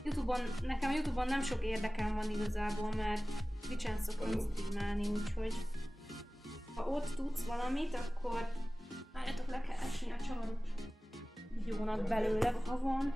Youtube-on, nekem Youtube-on nem sok érdekem van igazából, mert Twitch-en szoktam Való. streamálni, úgyhogy ha ott tudsz valamit, akkor várjatok, le kell esni a csavarot videónak belőle, ha van.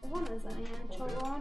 Van ez a ilyen Oké. csavar.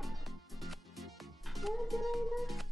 Gyere, gyere ide.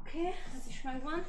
Oké, okay, ez is megvan.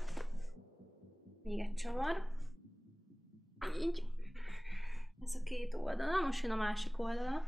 Még egy csavar. Így. Ez a két oldala, most jön a másik oldala.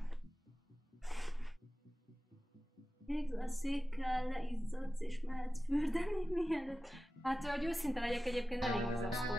Még a székkel leizzadsz és mehetsz fürdeni mielőtt. Hát, hogy őszinte legyek, egyébként elég izzasztó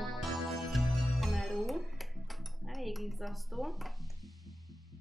a meló. Elég izzasztó.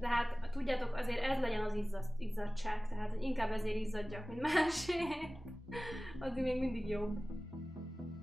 De hát tudjátok, azért ez legyen az izzaszt, izzadság, tehát inkább ezért izzadjak, mint másért. Addig még mindig jobb.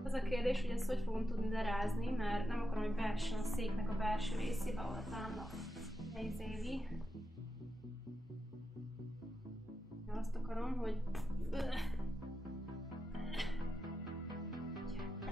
Az a kérdés, hogy ezt hogy fogom tudni lerázni, mert nem akarom, hogy beessen a széknek a belső részébe, ahol talán a nézévi. Azt akarom, hogy...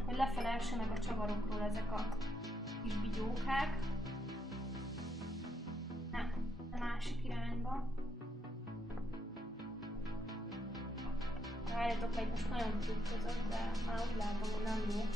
hogy lefele a csavarokról ezek a kis bigyókák. Másik irányba. Várjatok egy, most nagyon trükközök, de már úgy látom, hogy nem jó.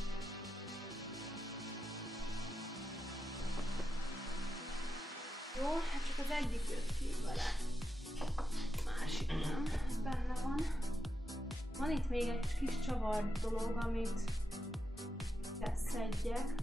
Jó, hát csak az egyik jött ki vele. Másik nem, ez benne van. Van itt még egy kis csavar dolog, amit szedjek.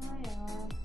Ajaj.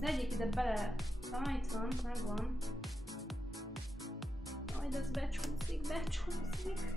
Az egyik ide bele... Ah, itt van, megvan. Majd ez becsúszik, becsúszik.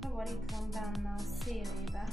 Csavar itt van benne a szélébe.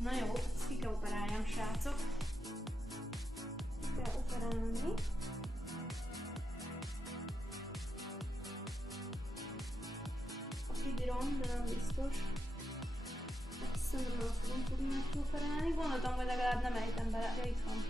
Na jó, ezt ki kell operáljam, srácok. Ki kell operálni. Kibírom, de nem biztos. Szerintem el fogom tudni. Gondoltam, hogy legalább nem ejtem bele. Ja, itt van.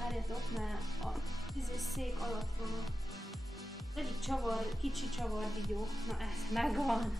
Várjatok, mert a izé szék alatt van a egyik csavar, kicsi csavar vigyó. Na ez megvan.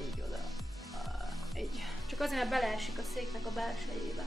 Így oda. Így. Csak azért, mert beleesik a széknek a belsejébe.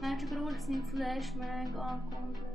Már csak a rózsaszín flash, meg a kontroll.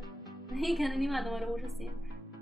Igen, én imádom a rózsaszín.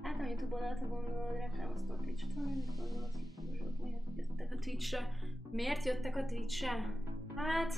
Hát a Youtube-on el tudom reklámoztam a Twitch-t, miért jöttek a Twitch-re? Miért jöttek a Twitch-re? Hát,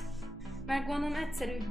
megmondom, egyszerűbb,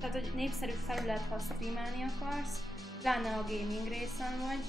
tehát hogy népszerűbb felület, ha streamálni akarsz, pláne a gaming részen vagy.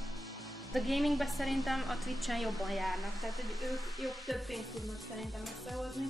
A gamingben szerintem a Twitch-en jobban járnak, tehát hogy ők jobb, több pénzt tudnak szerintem összehozni,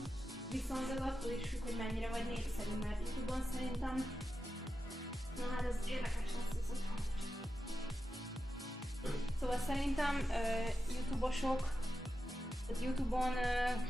viszont ez attól is függ, hogy mennyire vagy népszerű, mert Youtube-on szerintem, na hát ez érdekes lesz, ez Szóval szerintem uh, YouTube-osok, tehát YouTube-on uh,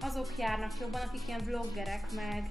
azok járnak jobban, akik ilyen vloggerek, meg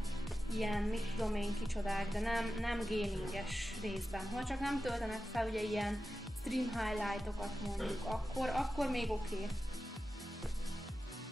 ilyen, mit tudom én, kicsodák, de nem, nem gaminges részben. Ha csak nem töltenek fel ugye ilyen stream highlightokat mondjuk, akkor, akkor még oké. Okay.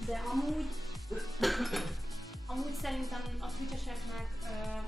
De amúgy, amúgy szerintem a twitcheseknek,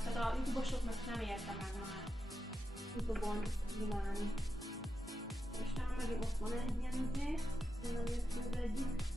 tehát a youtube-osoknak nem érte meg már Youtube-on streamálni. És nem megint ott van egy ilyen izé, nem jött az egyik.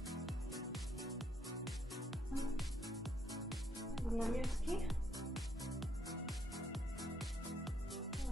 Nem jött ki.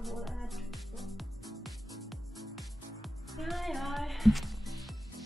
Ahol átcsúszom. Jajjaj.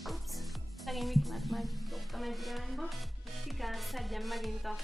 Ups. Szegény Mikmet megdobtam egy irányba. Ki kell szedjem megint a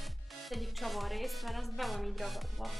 egyik csavar részt, mert az be van így ragadva.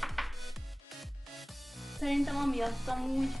Szerintem amiatt amúgy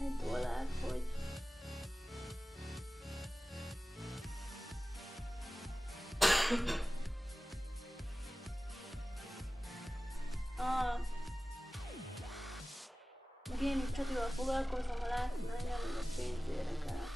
egy dollár, hogy a gaming csatival foglalkozom, ha engem, hogy a pénzérnek áll.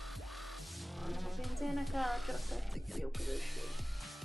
A pénzérnek áll, csak tetszik a jó közösség.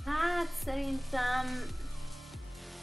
Hát szerintem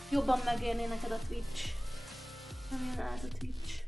jobban megérné neked a Twitch. Nem jön át a Twitch.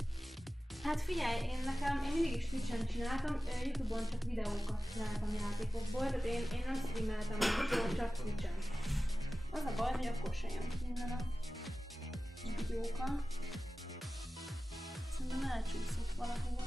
Hát figyelj, én nekem, én mindig is Twitch-en csináltam, Youtube-on csak videókat csináltam játékokból, de én, én nem streameltem csak Twitch-en. Az a baj, hogy akkor se jön minden a videókat. Szerintem elcsúszott valahol.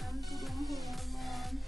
Nem tudom, hol van.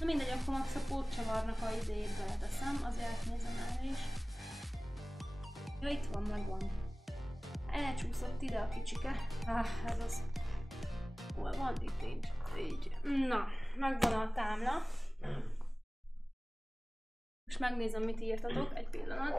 Na mindegy, akkor max a pótcsavarnak a izéjét beleteszem, azért átnézem erre is. Ja, itt van, megvan. Elcsúszott ide a kicsike. Ah, ez az. Hol van itt így? így. Na, megvan a támla. Most megnézem, mit írtatok. Egy pillanat.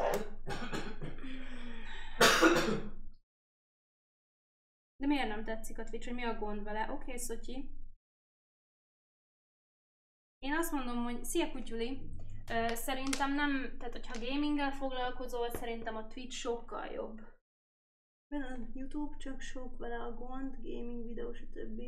De miért nem tetszik a Twitch, hogy mi a gond vele? Oké, okay, Szotyi. Én azt mondom, hogy szia Kutyuli, szerintem nem, tehát hogyha gaminggel foglalkozol, szerintem a Twitch sokkal jobb. Veled YouTube, csak sok vele a gond, gaming videó, stb.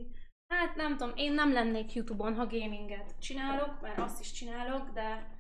Hát nem tudom, én nem lennék Youtube-on, ha gaminget csinálok, mert azt is csinálok, de,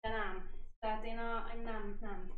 de nem. Tehát én a, nem, nem.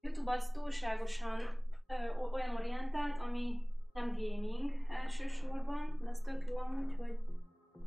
Youtube az túlságosan ö, olyan orientált, ami nem gaming elsősorban, de ez tök jó amúgy, hogy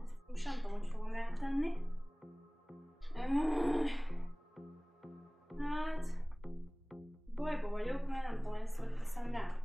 ezt most nem tudom, hogy fogom rátenni. Hát, Bajba vagyok, mert nem tudom, ezt hogy teszem rá.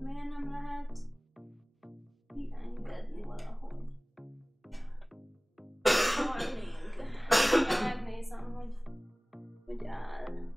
Miért nem lehet kiengedni valahogy? Megnézem, hogy hogy áll.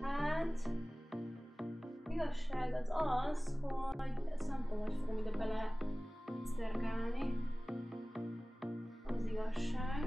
Hát, igazság az az, hogy ezt nem tudom, hogy fogom ide bele mércergálni. Az igazság.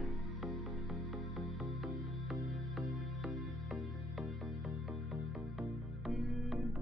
Mm,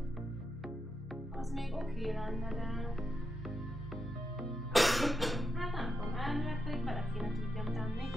az még oké lenne, de... Nem tudom, elvileg pedig bele kéne tudjam tenni.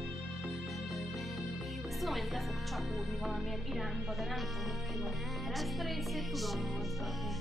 Ezt tudom, hogy le fog csapódni valamilyen irányba, de nem tudom, hogy hova. Mert ezt a részét tudom mozgatni.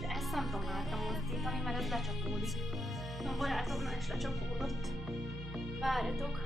De ezt nem tudom hátra mozdítani, mert ez lecsapódik. A barátoknál is lecsapódott. Várjatok.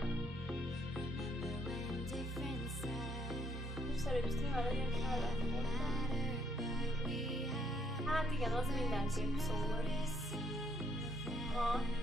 Szerűbb streamer legyen kellett. Hát igen, az mindenképp szól. Ha.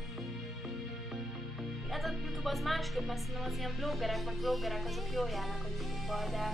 Hát a YouTube az másképp, mert szerintem az ilyen bloggerek vagy bloggerek azok jól járnak a YouTube-val, de...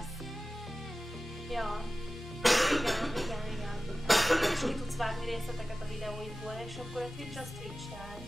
Ja. Igen, igen, igen. És ki tudsz vágni részleteket a videóidból, és akkor a Twitch az Twitch, tehát...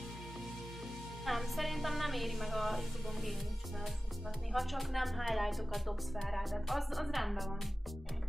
Nem, szerintem nem éri meg a Youtube-on gaming channel futtatni, ha csak nem highlightokat dobsz fel rá, tehát az, az rendben van.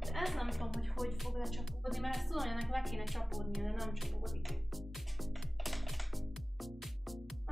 De ez nem tudom, hogy hogy fog lecsapódni, mert ezt tudom, hogy ennek le kéne csapódni, de nem csapódik.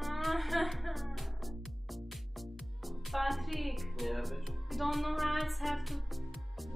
Uh, Patrick, Yeah, bitch. you don't know how it's have to,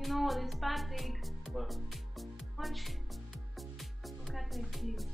you know this, Patrick. What? Watch. Look at me, please.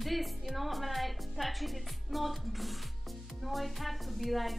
This, you know, when I touch it, it's not. No, it has to be like.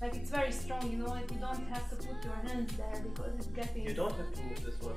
Like it's very strong, you know. Like you don't have to put your hands there because it's getting. You don't have to move this one.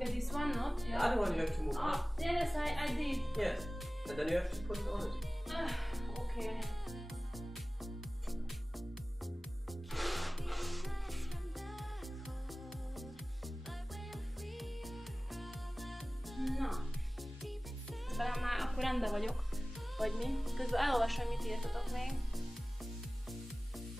Yeah, this one, not. The other one you have to move Oh, up. yes, I, I did. Yes. And then you have to put it on it. Okay. Na. Közben már akkor rendben vagyok. Vagy mi? Közben elolvasom, mit írtatok még.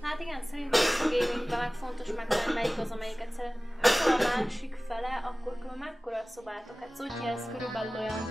Hát igen, szerintem a gamingben meg fontos megtalálni, melyik az, amelyiket szeret. Ha a másik fele, akkor körülbelül mekkora a szobátok? Hát Zotyi, ez körülbelül olyan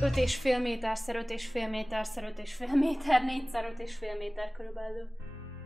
5,5 méterszer 5,5 méterszer 5,5 méter, 4 5,5 méter körülbelül.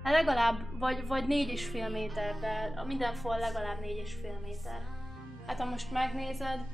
Hát legalább, vagy, vagy 4,5 méter, de minden fal legalább 4,5 méter. Hát ha most megnézed,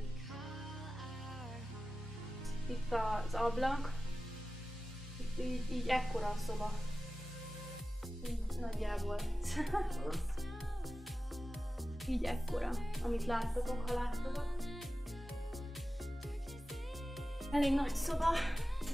itt az ablak, itt így, így ekkora a szoba. Így nagyjából. így ekkora, amit láttatok, ha láttatok. Elég nagy szoba.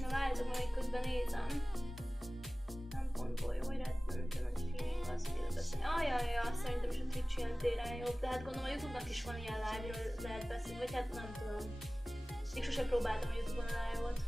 Na várjatok, majd közben nézem. Nem pont jó, hogy rettentő nagy feeling az, beszélni. Ajajaj, szerintem is a Twitch ilyen téren jobb, de hát gondolom a Youtube-nak is van ilyen live-ről lehet beszélni, vagy hát nem tudom. Még sose próbáltam a Youtube-on a live-ot.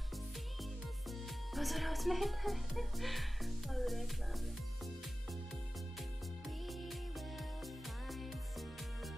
Az a rossz méter. Az a.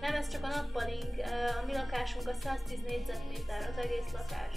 Nem, ez csak a nappalink. A mi lakásunk a 110 négyzetméter, az egész lakás.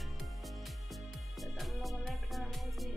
Szeretem magam reklámozni.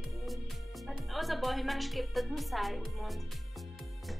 Hát az a baj, hogy másképp, tehát muszáj úgymond.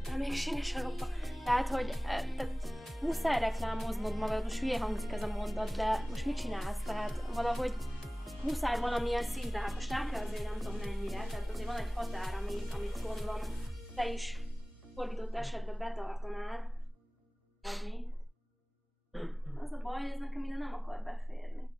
Hát még sínes a ropa. Tehát, hogy e, tehát muszáj reklámoznod magad, most hülye hangzik ez a mondat, de most mit csinálsz? Tehát valahogy muszáj valamilyen szinten, hát most nem kell azért nem tudom mennyire, tehát azért van egy határ, amit, amit gondolom te is fordított esetben betartanál. Vagy mi? Az a baj, hogy ez nekem ide nem akar beférni.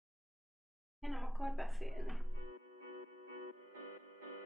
Én nem akar beférni.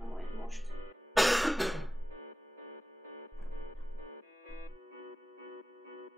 Majd most.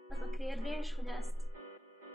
Az a kérdés, hogy ezt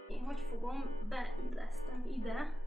én hogy fogom beilleszteni ide.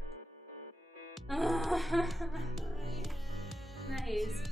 Nehéz.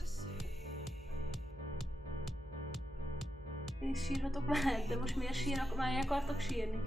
Én sírhatok veled, de most miért sírnak, már akartok sírni?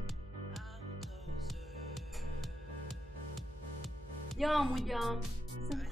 Ja, amúgy a...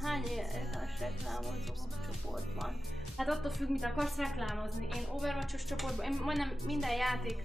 Hány értelmes reklámozó csoport van? Hát attól függ, mit akarsz reklámozni. Én Overwatch-os csoportban, én majdnem minden játék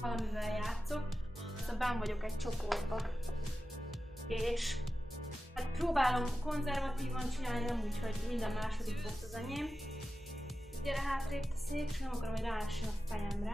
valamivel játszok, szóval benn vagyok egy csoportban. És hát próbálom konzervatívan csinálni, nem úgy, hogy minden második poszt az enyém. Gyere hátrébb a szék, és nem akarom, hogy ráessen a fejemre.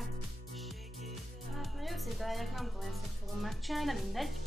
Hát, majd őszinte legyek, nem tudom, ezt hogy fogom megcsinálni, de mindegy.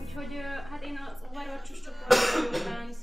Úgyhogy, hát én az Overwatch-os csoportban bent,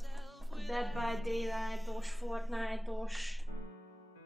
Dead by Daylight-os, Fortnite-os,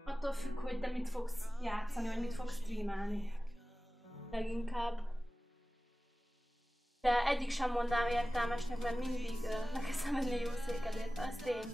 attól függ, hogy te mit fogsz játszani, vagy mit fogsz streamálni. Leginkább. De egyik sem mondnám értelmesnek, mert mindig uh, meg kell szenvedni jó székedét, ez tény.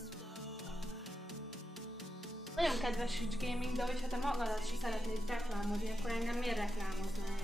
Nagyon kedves Switch Gaming, de hogyha te magadat is szeretnéd reklámozni, akkor engem miért reklámoznál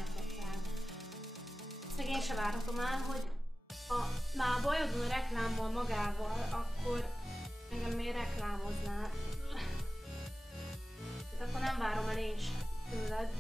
ezt én se várhatom el, hogy ha már bajod a reklámmal magával, akkor engem miért reklámoznál? Tehát akkor nem várom el én sem tőled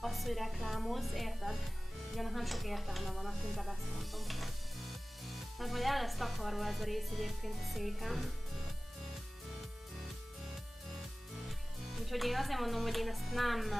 azt, hogy reklámoz, érted? Igen, nem sok értelme van, akkor inkább ezt mondom. Mert majd el lesz takarva ez a rész egyébként a székem. Úgyhogy én azért mondom, hogy én ezt nem,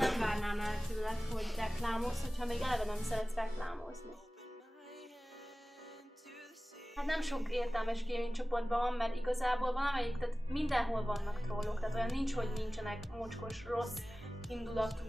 nem várnám el tőled, hogy reklámoz, hogyha még eleve nem szeretsz reklámozni. Hát nem sok értelmes gaming csoportban van, mert igazából valamelyik, tehát mindenhol vannak trollok, tehát olyan nincs, hogy nincsenek mocskos, rossz indulatú,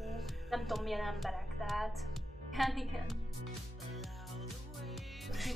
nem tudom milyen emberek, tehát igen, igen.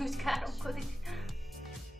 Úgy káromkodik.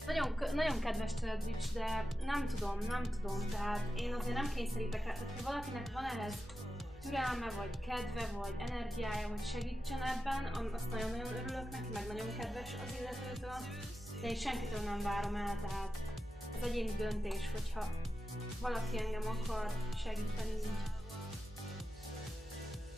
Nagyon, nagyon kedves tőled, de nem tudom, nem tudom, tehát én azért nem kényszerítek rá, tehát ha valakinek van ehhez türelme, vagy kedve, vagy energiája, hogy segítsen ebben, azt nagyon-nagyon örülök neki, meg nagyon kedves az illetőtől, de én senkitől nem várom el, tehát ez egyéni döntés, hogyha valaki engem akar segíteni így.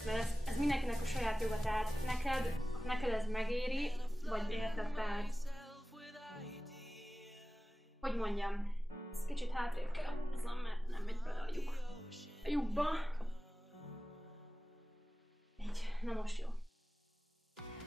Mert ez, ez mindenkinek a saját joga, tehát neked, neked ez megéri, vagy érted, tehát hogy mondjam, ezt kicsit hátrébb kell húznom, mert nem megy bele a lyuk. A lyukba. Na most jó.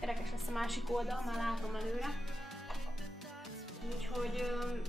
Érdekes lesz a másik oldal, már látom előre. Úgyhogy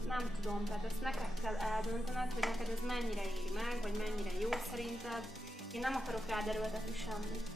nem tudom, tehát ezt neked kell eldöntened, hogy neked ez mennyire éri meg, vagy mennyire jó szerinted. Én nem akarok rád erőltetni semmit.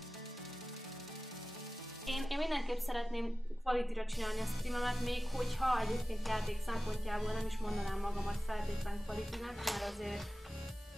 Én, én mindenképp szeretném quality csinálni a streamemet, még hogyha egyébként játék szempontjából nem is mondanám magamat feltétlen quality mert azért,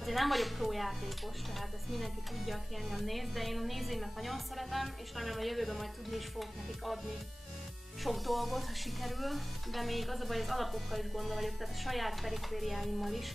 azért nem vagyok pro játékos, tehát ezt mindenki tudja, aki engem néz, de én a nézőimet nagyon szeretem, és remélem a jövőben majd tudni is fogok nekik adni sok dolgot, ha sikerül, de még az a baj, az alapokkal is gondol vagyok, tehát a saját perifériáimmal is.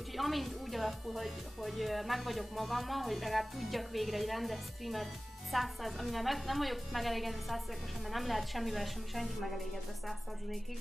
Úgyhogy amint úgy alakul, hogy, hogy meg vagyok magammal, hogy legalább tudjak végre egy rendes streamet 100 amivel meg, nem vagyok megelégedve 100 mert nem lehet semmivel sem senki megelégedve 100 ig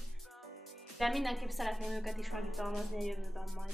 de mindenképp szeretném őket is megjutalmazni a jövőben majd.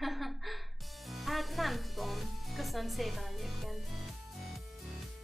hát nem tudom. Köszönöm szépen egyébként.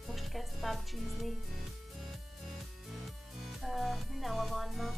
Most kezd pubg Uh, mindenhol vannak.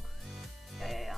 Ja, ja, ja.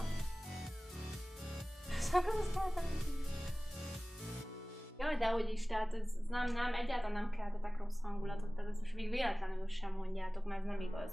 Jaj, de hogy is, tehát ez nem, nem, egyáltalán nem keltetek rossz hangulatot, tehát ezt most még véletlenül sem mondjátok, mert ez nem igaz.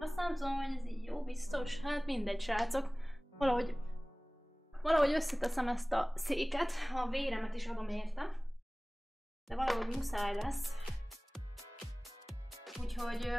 Azt nem tudom, hogy ez így jó, biztos. Hát mindegy, srácok. Valahogy, valahogy összeteszem ezt a széket, a véremet is adom érte. De valahogy muszáj lesz. Úgyhogy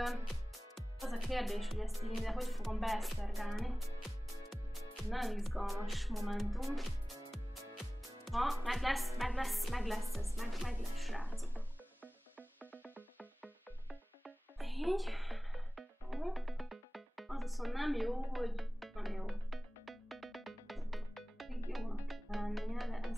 az a kérdés, hogy ezt így, de hogy fogom beesztergálni. Nagyon izgalmas momentum. Ha, meg lesz, meg lesz, meg lesz ez, meg, meg lesz, srácok. Így. Jó. Az viszont nem jó, hogy nem jó.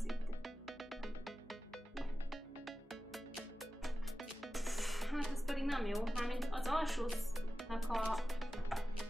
Itt. Hát ez pedig nem jó, mármint az alsónak a...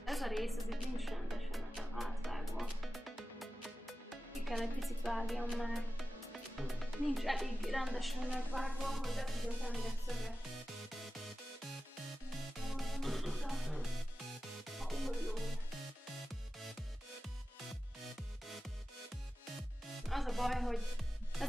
Ez a rész, ez itt nincs rendesen átvágva. Ki kell egy picit vágjam, mert nincs elég rendesen megvágva, hogy be tudjam tenni egy szöget.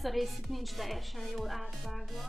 A rész itt nincs teljesen jól átvágva.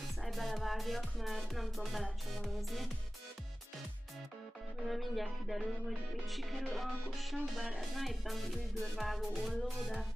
Muszáj belevágjak, mert nem tudom belecsavarozni mindjárt kiderül, hogy mit sikerül alkossak, bár ez nem éppen műbőrvágó olló, de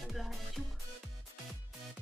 meglátjuk.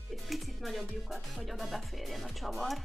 Egy picit nagyobb lyukat, hogy oda beférjen a csavar.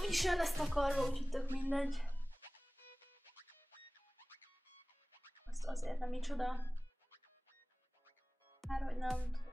Úgyis el lesz takarva, úgyhogy tök mindegy. Micsoda. Már hogy nem tudom,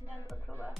Igen, próbál.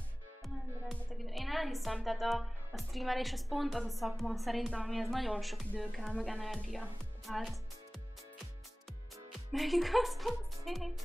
Rengeteg idő. Én elhiszem, tehát a, a streamelés az pont az a szakma szerintem, amihez nagyon sok idő kell, meg energia. Tehát Melyik az a szék?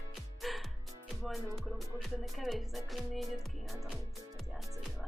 Majdnem akarok okoskodni, kevés ezekről négyet kéne, amit játszani vele.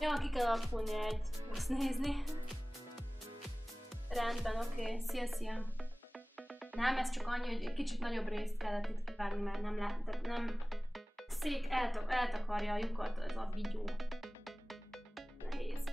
Ja, ki kell alakulni egy, azt nézni. Rendben, oké, okay. szia, szia. Nem, ez csak annyi, hogy egy kicsit nagyobb részt kellett itt kivágni, mert nem lát, tehát nem... Szék eltak, eltakarja a lyukat, ez a vigyó. Nehéz.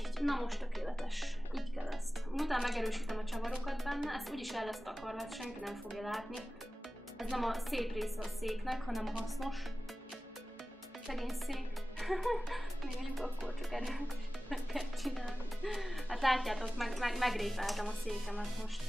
Így, na most tökéletes. Így kell ezt. Utána megerősítem a csavarokat benne, ezt úgyis el lesz takarva, ezt senki nem fogja látni. Ez nem a szép része a széknek, hanem a hasznos. Szegény szék. Mondjuk akkor csak erőt meg kell csinálni. Hát látjátok, meg, meg, megrépeltem a székemet most.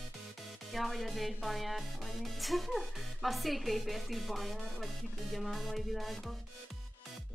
Ja, hogy ezért van jár, vagy mit. a székrépért is van jár, vagy ki tudja már a mai világban.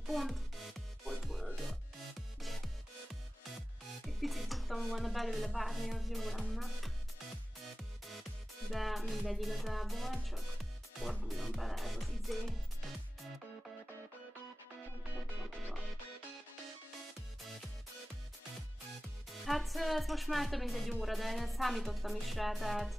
Pont ott van. Egy picit tudtam volna belőle várni, az jó lenne. De mindegy igazából, csak forduljon bele ez az izé. Hát ez most már több mint egy óra, de én számítottam is rá, tehát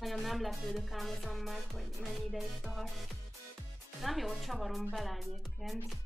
nagyon nem lepődök ezen meg, hogy mennyi ideig tart. Nem jó csavarom bele egyébként.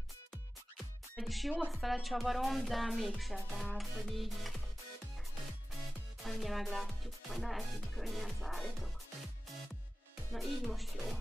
Vagyis jó fele csavarom, de mégse, tehát hogy így annyi meglátjuk, hogy lehet így könnyen zárjatok. Na így most jó.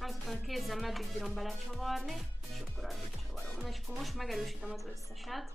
Aztán kézzel meddig bírom belecsavarni, és akkor addig csavarom. Na és akkor most megerősítem az összeset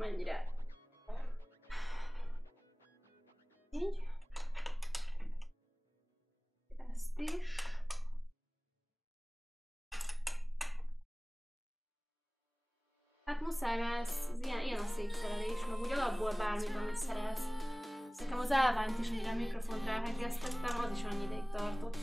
amennyire. Így. Ezt is. Hát muszáj, mert ez, ez ilyen, ilyen a székszerelés, meg úgy alapból bármit, amit szerelsz. Nekem az állványt is, amire a mikrofont ráhegeztettem, az is annyi ideig tartott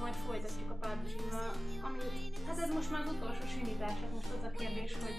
majd folytatjuk a párbuzsival, ami, hát ez most már az utolsó simítás, hát most az a kérdés, hogy,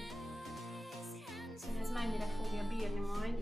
hogy ez mennyire fogja bírni majd.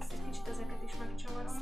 Ezt egy kicsit ezeket is megcsavarom.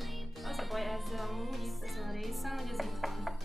Az a baj ezzel amúgy itt ezen a részen, hogy ez itt van.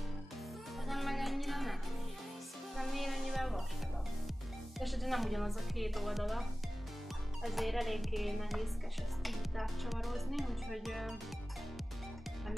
Ezen meg ennyire nem. Nem miért ennyivel vastagabb. Esetleg nem ugyanaz a két oldala. Ezért eléggé nehézkes ezt így átcsavarozni, úgyhogy uh,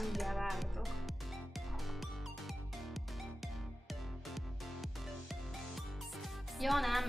mindjárt várjatok. Ja nem,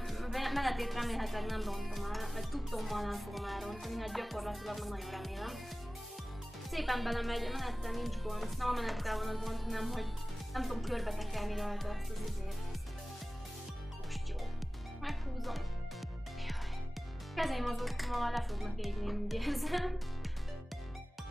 menetét remélhetőleg nem rontom el, vagy tudtommal nem fogom elrontani, hát gyakorlatilag meg nagyon remélem. Szépen belemegy, a menettel nincs gond, nem a menettel van a gond, hanem hogy nem tudom körbe tekerni rajta ezt az izét. Most jó. Meghúzom. Kezeim azok ma le fognak égni, úgy érzem.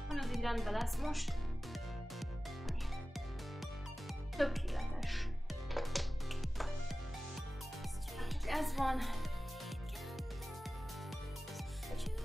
Az így rendben lesz most. Tökéletes ez van.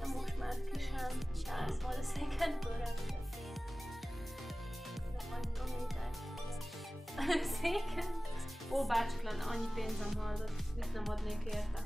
De most már ki sem száz valószínűleg bőrem. Széken? Ó, bárcsak lenne annyi pénzem hallott, mit nem adnék érte.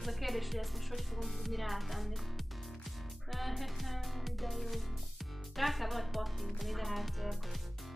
Az a kérdés, hogy ezt most hogy fogom tudni rátenni. De jó. Rá kell valahogy pattintani, de hát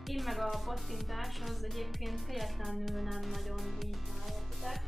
én meg a pattintás az egyébként kegyetlenül nem nagyon így már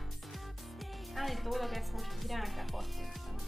Állítólag ezt most így rá kell pattintani.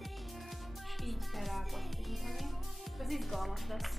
És így kell rá pattintani. Ez izgalmas lesz.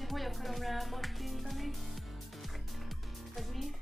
Én hogy akarom rá pattintani? Vagy mi?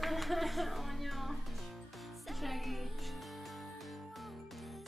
Anya, segíts!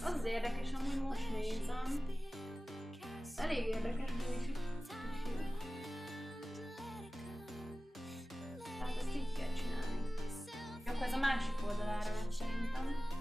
Az az érdekes, amúgy most nézem. Elég érdekes, hogy is Akkor ez a másik oldalára megy szerintem.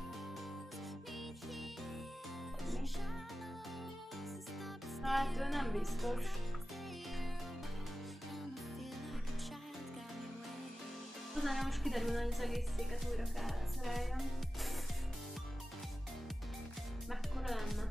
Hát ő nem biztos. Utána most kiderülne, hogy az egész széket újra kell szereljem. Mekkora lenne?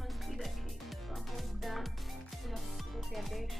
Az ide két, ahogy, de ez a kérdés.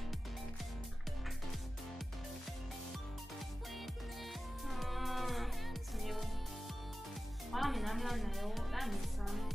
Jó, nem hiszem.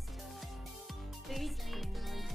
De így kéne, hogy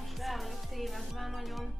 Most el vagyok tévedve nagyon.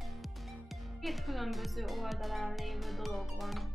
Két különböző oldalán lévő dolog van.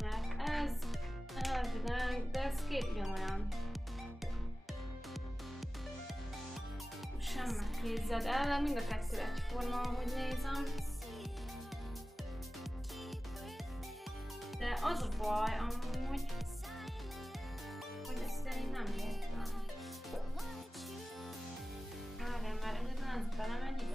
Mert ez elvileg, de ez két ugyanolyan. Sem megkézzed el, mind a kettő egyforma, ahogy nézem.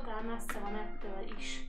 Totál messze van ettől is.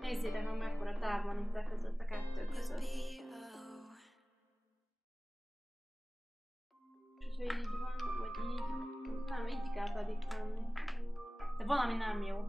Nézzétek meg mekkora táv van itt a között a kettő között. És hogyha így van, vagy így, nem, így kell pedig tenni. De valami nem jó.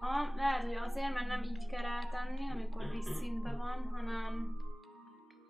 Ha, lehet, hogy azért, mert nem így kell rátenni, amikor vízszintben van, hanem,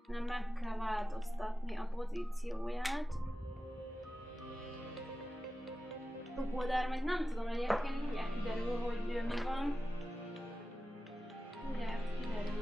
hanem meg kell változtatni a pozícióját. Topoldár meg nem tudom egyébként, mindjárt kiderül, hogy mi van. Mindjárt kiderül.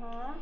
Aha.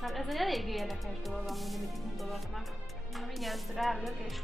Hát ez egy elég érdekes dolog amúgy, amit itt mutogatnak. Na mindjárt ráülök és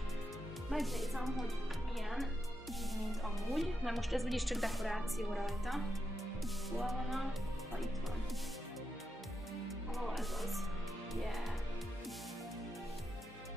megnézem, hogy milyen, így mint amúgy. Mert most ez úgyis csak dekoráció rajta. Hol van a... Ha itt van. Oh, ez az. Yeah.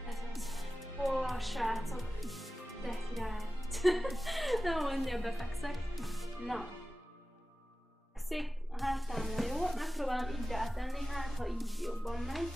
Ez az. Ó, oh, srácok. De király. Nem mondja, befekszek. Na, szék a hátámra jó, megpróbálom így rátenni, hát ha így jobban megy.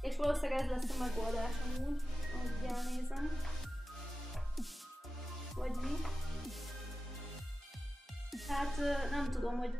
És valószínűleg ez lesz a megoldás amúgy, ahogy elnézem. Vagy mi. Hát nem tudom, hogy...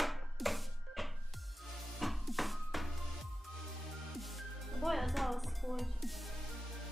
baj az az, hogy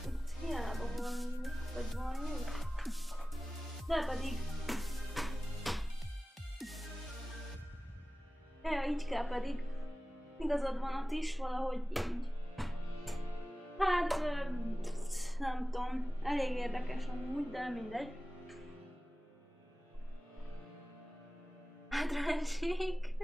itt hiába van vagy valami. De pedig Ja, így kell pedig. Igazad van ott is, valahogy így. Hát, nem tudom, elég érdekes amúgy, de mindegy. Hátrányság.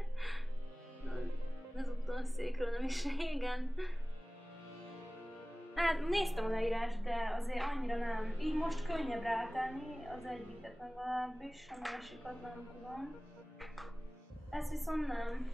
Ezúttal a székről nem is régen. Hát néztem a leírást, de azért annyira nem. Így most könnyebb rátenni az egyiket legalábbis, a másikat nem tudom. Ez viszont nem.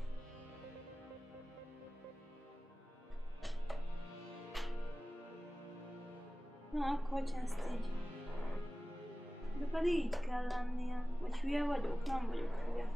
Na, akkor hogy ezt így... De pedig így kell lennie. Vagy hülye vagyok? Nem vagyok hülye.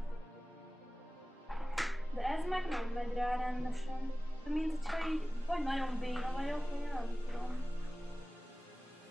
De ez meg nem megy rá rendesen. De mint hogyha így, vagy nagyon béna vagyok, vagy nem tudom.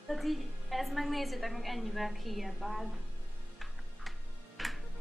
Tehát így, ez meg nézzétek meg ennyivel kijebb áll.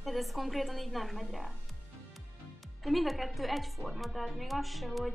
Tehát ez konkrétan így nem megy rá. De mind a kettő egyforma, tehát még az se, hogy...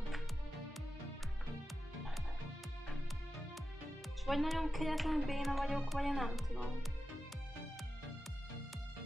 És vagy nagyon kegyetlen béna vagyok, vagy én nem tudom.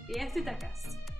Értitek ezt?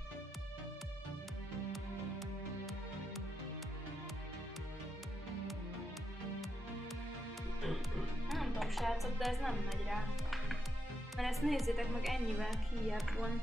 Ezt nézzétek meg, ennyivel kijebb van.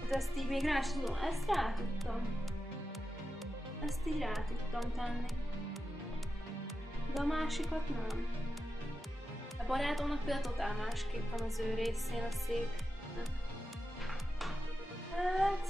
Hát ezt így még rá tudom, ezt rá tudtam. Ezt így rá tudtam tenni. De a másikat nem. A barátomnak például totál másképp van az ő részén a szék. Hát...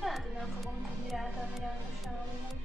Hát, hogy nem fogom tudni rátenni rendesen amúgy.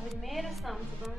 Hogy miért, ezt nem tudom.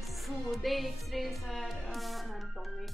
Fú, DX Racer, uh, nem tudom mi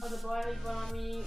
az a baj, hogy valami,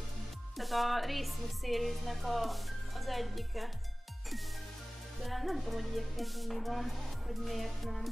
tehát a Racing Series-nek a, az egyike. De nem tudom, hogy egyébként mi van, hogy miért nem.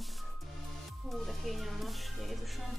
Hú, de kényelmes, Jézusom.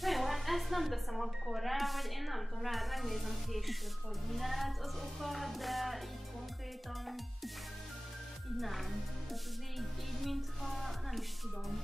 Na jó, hát ezt nem teszem akkor rá, vagy én nem tudom rá, megnézem később, hogy mi lehet az oka, de így konkrétan így nem. Tehát ez így, így mintha nem is tudom.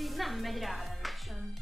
Így nem megy rá rendesen.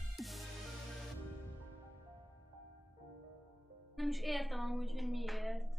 Nem is értem amúgy, hogy miért.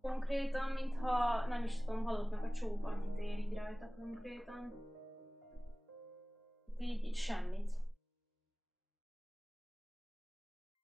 Konkrétan, mintha nem is tudom, halottnak a csók annyit ér így rajta konkrétan. Így, így semmit.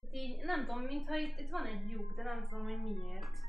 Hát Így, nem tudom, mintha itt, itt van egy lyuk, de nem tudom, hogy miért.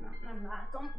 Nem, nem látom.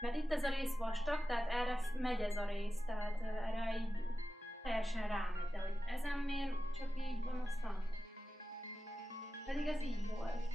Mert itt ez a rész vastag, tehát erre megy ez a rész, tehát erre így teljesen rámegy, de hogy ezen miért csak így van, azt nem. Pedig ez így volt.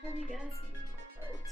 Pedig ez így volt.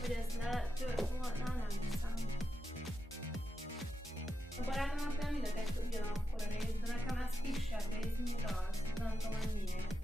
Hogy ez le tört volna, nem hiszem. A barátomnak mind a kettő ugyanakkor a rész, de nekem ez kisebb rész, mint az. Nem tudom, hogy miért.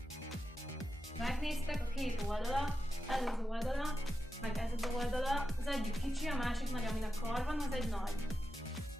Megnéztek a két oldala, ez az oldala, meg ez az oldala, az egyik kicsi, a másik nagy, aminek kar van, az egy nagy.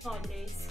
Nagy rész.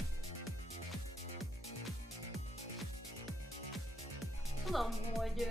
Tudom, hogy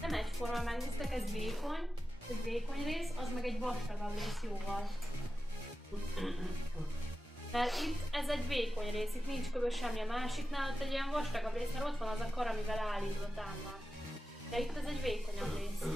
nem egyforma megnéztek, ez vékony, ez vékony rész, az meg egy vastagabb rész jóval. Mert itt ez egy vékony rész, itt nincs köbös semmi a másiknál, ott egy ilyen vastagabb rész, mert ott van az a kar, amivel állítod a támlát. De itt ez egy vékonyabb rész.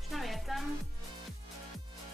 És nem értem,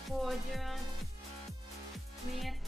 hogy miért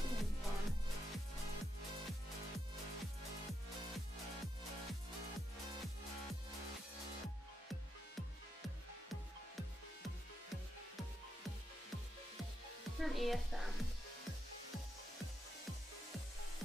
értem.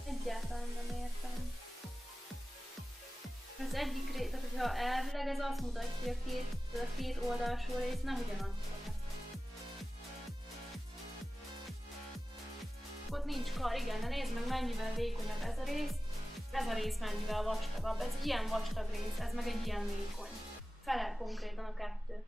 Egyáltalán nem értem. Az egyik rész, tehát hogyha elvileg ez azt mutatja, hogy a két, a két oldalsó rész nem ugyanakkor. Ott nincs kar, igen, de nézd meg mennyivel vékonyabb ez a rész, ez a rész mennyivel vastagabb. Ez ilyen vastag rész, ez meg egy ilyen vékony. Fele konkrétan a kettő.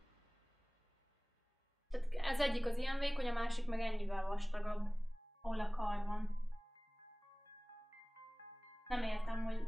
Tehát ez egyik az ilyen vékony, a másik meg ennyivel vastagabb, ahol a kar van. Nem értem, hogy,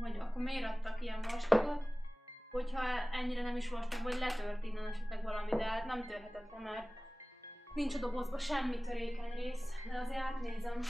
hogy akkor miért adtak ilyen vastagot, hogyha ennyire nem is vastag, vagy letört innen esetleg valami, de hát nem törhetett le, mert nincs a dobozban semmi törékeny rész, de azért átnézem.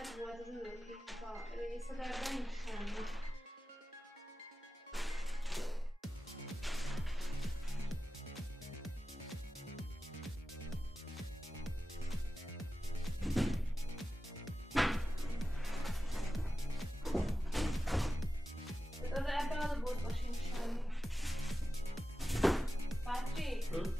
Ez volt az ülőképnek a része, de ebben nincs semmi.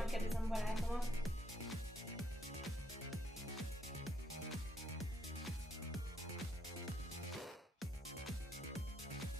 Ja, megkérdezem barátomat.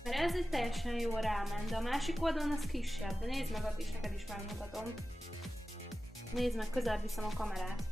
Mert ez egy teljesen jó ráment, de a másik oldalon az kisebb. De nézd meg, ott is neked is megmutatom. Nézd meg, közel viszem a kamerát.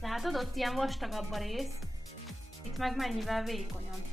Tehát ott ilyen vastagabb a rész, itt meg mennyivel vékonyabb.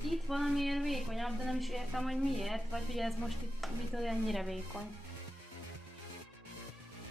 Itt valamiért vékonyabb, de nem is értem, hogy miért, vagy hogy ez most itt mitől ennyire vékony.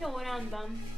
Jó, rendben.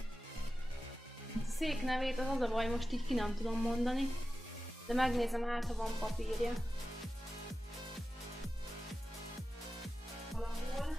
A szék nevét az az a baj, most így ki nem tudom mondani. De megnézem, hát ha van papírja. Valahol.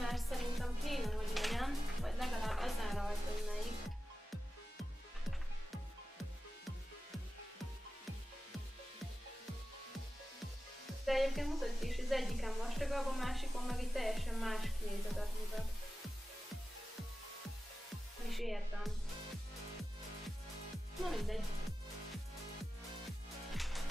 Mert szerintem kéne, hogy legyen, vagy legalább ezen rajta önneik. De egyébként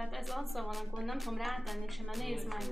Tehát ez azzal van, akkor nem tudom rátenni sem, mert nézd meg.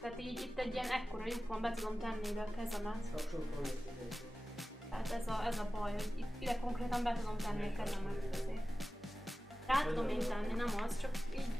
Tehát így itt egy ilyen ekkora lyuk van, be tudom tenni ide a kezemet. Tehát ez a, ez a baj, hogy itt, ide konkrétan be tudom tenni a kezemet közé. Rá tudom én tenni, nem az, csak így,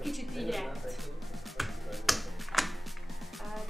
Kicsit így lett. Hát,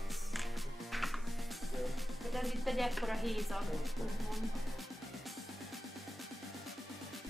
hát ez itt egy ekkora hézag, úgymond.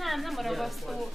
Nem, nem a ragasztó.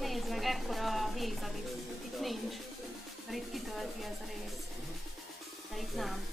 Nézd meg, ekkora a hézag itt. Itt nincs. Mert itt kitölti ez a rész. De itt nem.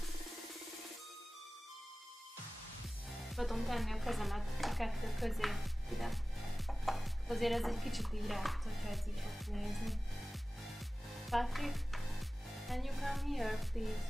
Tudom tenni a kezemet a kettő közé ide. Azért ez egy kicsit így rátt, hogyha ez így fog nézni. Patrick, can you come here, please?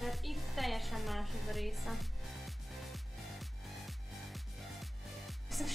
Mert itt teljesen más ez a része.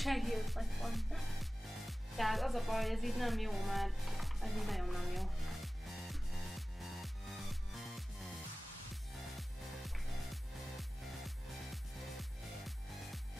Ez segít vagy pont. Tehát az a baj, hogy ez így nem jó már. Ez így nagyon nem jó.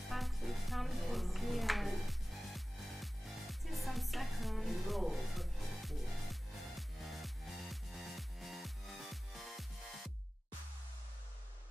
Patrick, come please here. Just some second. No.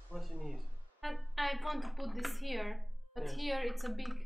What you need? And I want to put this here, but Yeah. here it's a big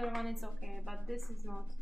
other one is okay, but this is not.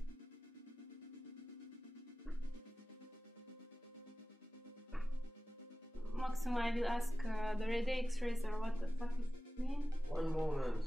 Maximum, I will ask uh, the Redx Racer what the fuck is it mean. One moment.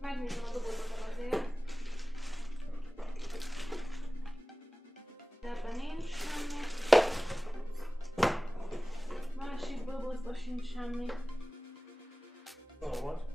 Megnézem a dobozokat azért. De ebben nincs semmi. Másik dobozban sincs semmi. Oh, what?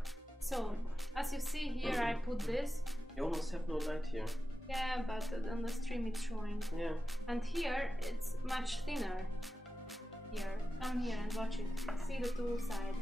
So, as you see here, I put this. You almost have no light here. Yeah, but on the stream it's showing. Yeah. And here, it's much thinner. Here, come here and watch it. See the tool side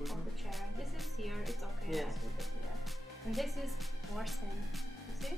of mm-hmm. the chair. This is here, it's okay. Yes. Put it here. And this is more thin. You see?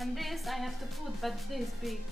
And this I have to put, but this big.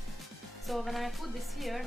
So when I put this here,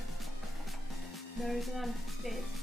there is one space.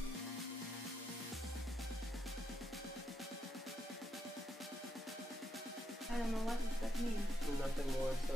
I don't know what does that mean. Nothing more, so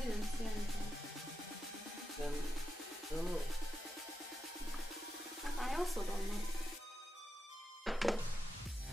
Didn't see anything. then I don't know. I also don't know.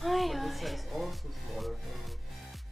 Ay, But this ay. size also smaller me.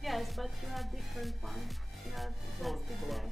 Yes, but you have different one. You have Oh, plastic on. there.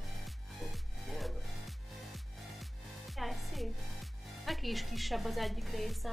Yeah, but Yeah, I see. Neki is kisebb az egyik része.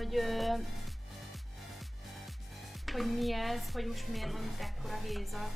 Hogy hogy mi ez, hogy most miért van itt ekkora hézag.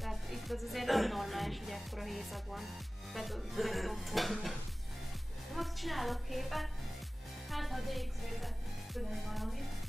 Tehát itt az azért nem normális, hogy ekkora hézag van. Tehát meg tudom fogni. Most csinálok képet, hát ha DX-vel tudni valamit.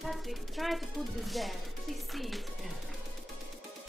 Patrick, try to put this there. Please see it.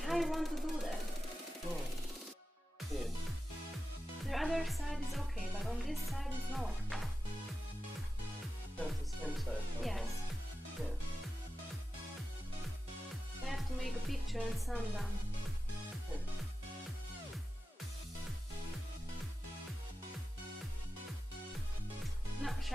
I want to do that. no. Yeah. The other side is okay, but on this side is not. That's the same size. okay. Yes. Yeah. I have to make a picture and send them.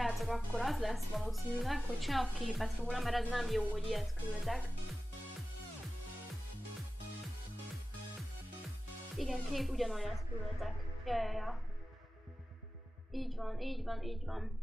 Srácok, akkor az lesz valószínűleg, hogy csinálok képet róla, mert ez nem jó, hogy ilyet küldek. Igen, kép ugyanolyat küldtek. Ja, ja, ja. Így van, így van, így van.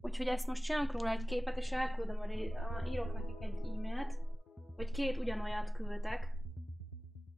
Úgyhogy ezt most csinálok róla egy képet, és elküldöm a, a írok nekik egy e-mailt, hogy két ugyanolyat küldtek.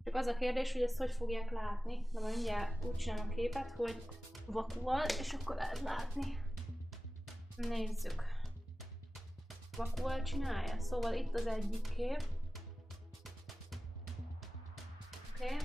Csak az a kérdés, hogy ezt hogy fogják látni. De majd mindjárt úgy csinálom a képet, hogy vakúval, és akkor lehet látni. Nézzük. Vakúval csinálja. Szóval itt az egyik kép. Oké. Okay.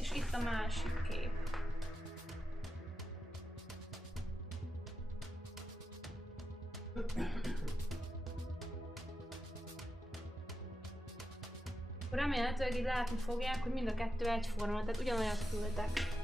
És itt a másik kép. Remélhetőleg így látni fogják, hogy mind a kettő egyforma, tehát ugyanolyat küldtek.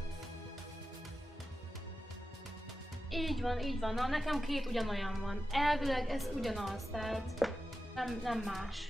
Így van, így van. Na, nekem két ugyanolyan van. Elvileg ez ugyanaz, tehát nem, nem más.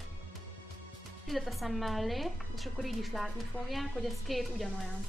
Ide teszem mellé, és akkor így is látni fogják, hogy ez két ugyanolyan.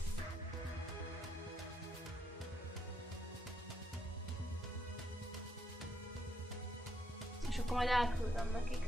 És akkor majd elküldöm nekik.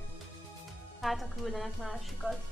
Hát, ha küldenek másikat.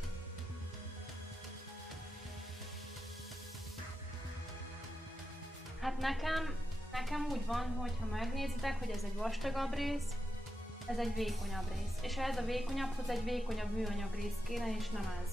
Hát nekem, nekem úgy van, hogy ha megnézitek, hogy ez egy vastagabb rész, ez egy vékonyabb rész. És ez a vékonyabbhoz egy vékonyabb műanyag rész kéne, és nem ez.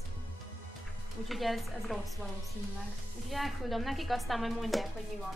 Úgyhogy ez, ez rossz valószínűleg. Úgyhogy elküldöm nekik, aztán majd mondják, hogy mi van.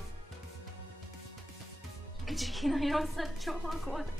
Kicsi kínai rosszat csomag volt.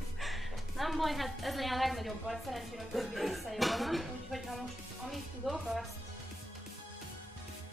Nem baj, hát ez legyen a legnagyobb baj, szerencsére a többi része jól van. Úgyhogy ha most amit tudok, azt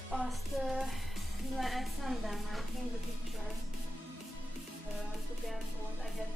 azt uh, le sendem már, bring the pictures uh, to them all, I get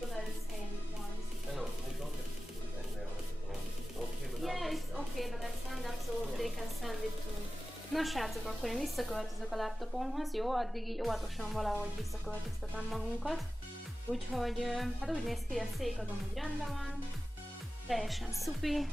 the same ones. I know, we don't have to do it anyway phone. Okay without Yeah, it. it's okay, but I send them so they can send it to me. Na srácok, akkor én visszaköltözök a laptopomhoz, jó? Addig így óvatosan valahogy visszaköltöztetem magunkat. Úgyhogy, hát úgy néz ki, a szék az amúgy rendben van. Teljesen szupi.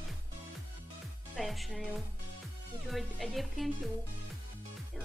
Teljesen jó. Úgyhogy egyébként jó.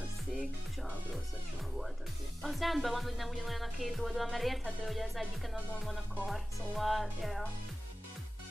A szék, csomag volt Az rendben van, hogy nem ugyanolyan a két oldal, mert érthető, hogy az egyiken azon van a kar, szóval, ja.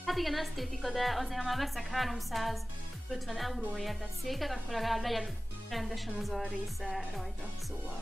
Hát igen, esztétika, de azért, ha már veszek 350 euróért egy széket, akkor legalább legyen rendesen az a része rajta, szóval.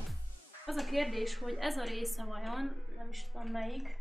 Az a kérdés, hogy ez a része vajon, nem is tudom melyik,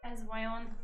ez vajon,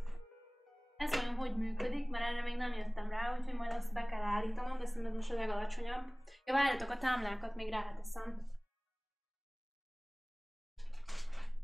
ez vajon hogy működik, mert erre még nem jöttem rá, úgyhogy majd azt be kell állítanom, de szerintem ez most a legalacsonyabb. Ja, várjatok, a támlákat még ráteszem.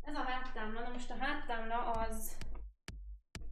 Ez a háttámla, na most a háttámla az,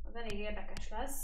az elég érdekes lesz.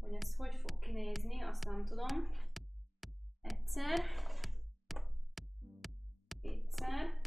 Hogy ez hogy fog kinézni, azt nem tudom. Egyszer. Kétszer.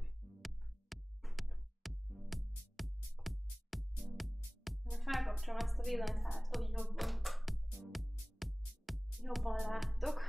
Felkapcsolom ezt a villanyt, hát hogy jobban, jobban láttok.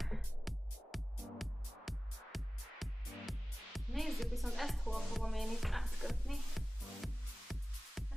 Nézzük viszont ezt hol fogom én itt átkötni.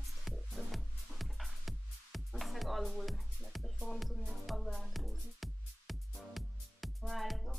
Ezt hol? Valószínűleg alul. Mert hogy fogom tudni alul áthúzni. Várjatok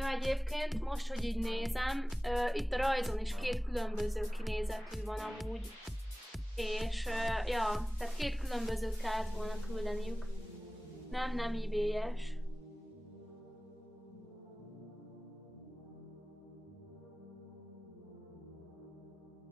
Ja, egyébként most, hogy így nézem, ö, itt a rajzon is két különböző kinézetű van amúgy, és ö, ja, tehát két különbözőt kellett volna küldeniük. Nem, nem ebay-es.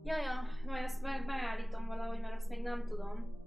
Ja, ja, majd azt meg beállítom valahogy, mert azt még nem tudom.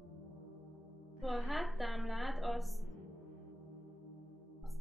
A háttámlát azt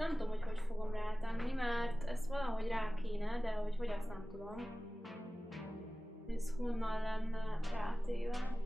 nem tudom, hogy hogy fogom rátenni, mert ezt valahogy rá kéne, de hogy hogy azt nem tudom. Ez honnan lenne rátéve.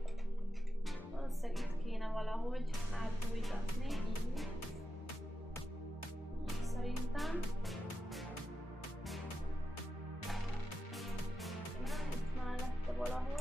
Valószínűleg itt kéne valahogy átbújtatni, így. Így szerintem. Itt mellette valahol.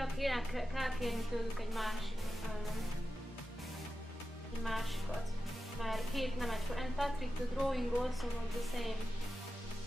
Ja, kéne, kell kérni tőlük egy másik, um, egy másikat. Mert két nem egy And Patrick, the drawing also not the same.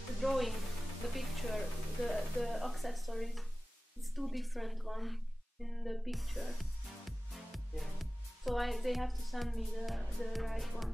The drawing, the picture, the, the accessories, it's two different one in the picture. Yeah. So I, they have to send me the, the right one.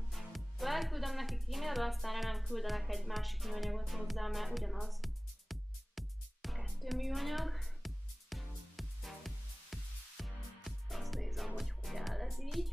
So elküldöm nekik e-mailbe, aztán remélem küldenek egy másik műanyagot hozzá, mert ugyanaz. Sütőműanyag. Azt áll ez így.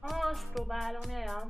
Azt próbálom, jaja.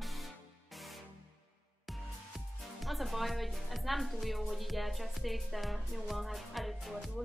Az a baj, hogy ez nem túl jó, hogy így elcseszték, de jó van, hát előfordul.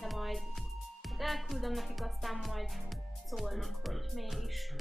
De majd hát elküldöm nekik, aztán majd szólnak, hogy mégis.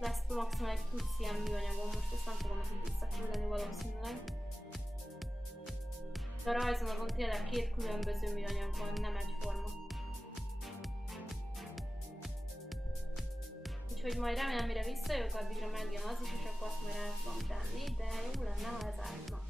Lesz maximum egy plusz ilyen műanyagom, most ezt nem fogom nekik visszaküldeni valószínűleg. De a rajzon azon tényleg két különböző műanyag van, nem egyforma. Úgyhogy majd remélem, mire visszajövök, addigra megjön az is, és akkor azt majd el fogom tenni, de jó lenne, ha ez átna.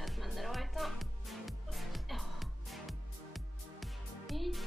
Átmenne rajta. Így.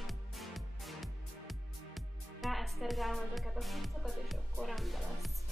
Ráesztergálom ezeket a cuccokat, és akkor rendben lesz.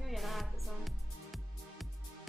Jöjjön át ez a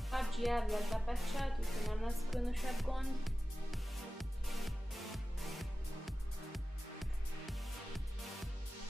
PUBG elvileg bepecselt, úgyhogy nem lesz különösebb gond.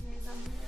Nézem, hogy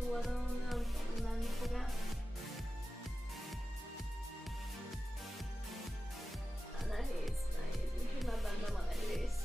az oldalon, nem menni fog-e. Hát Nehéz, nehéz, úgyhogy már benne van egy rész.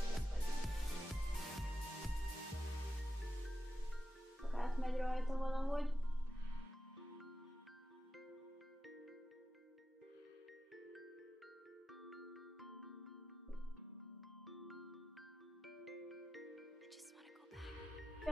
Átmegy rajta valahogy.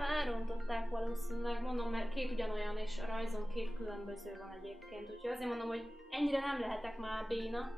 Elrontották valószínűleg, mondom, mert két ugyanolyan, és a rajzon két különböző van egyébként. Úgyhogy azért mondom, hogy ennyire nem lehetek már béna.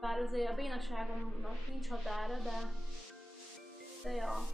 Bár azért a bénaságomnak nincs határa, de... De ja.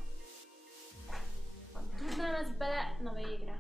Ha tudnám ezt bele... Na végre.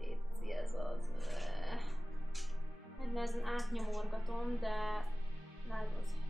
Léci, ez az... nehezen átnyomorgatom, de... Na az.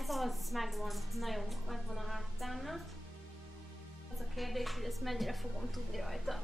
Ez az, megvan. Na jó, megvan a háttámnak. Az a kérdés, hogy ezt mennyire fogom tudni rajta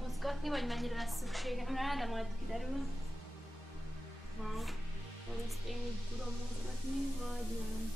mozgatni, vagy mennyire lesz szükségem rá, de majd kiderül. Ha, ezt én így tudom mozgatni, vagy nem.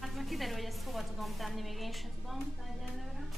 Hát majd kiderül, hogy ezt hova tudom tenni, még én sem tudom egyelőre.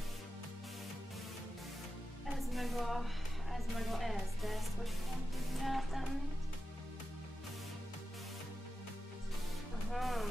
Ez meg a... ez meg a ez, de ezt hogy fogom tudni rátenni? Hát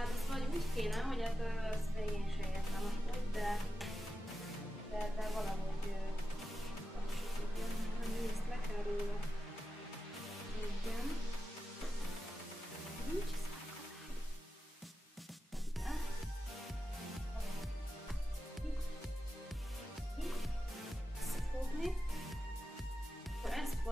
ez vagy úgy kéne, hogy ebből ezt végén se értem amúgy, de, de, de valahogy ö, kapcsolódjon. Nézd, le kell róla. Igen.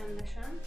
Rendesen.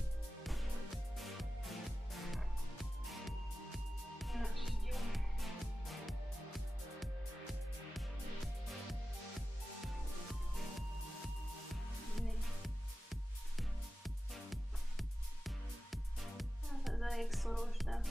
Hát elég szoros, de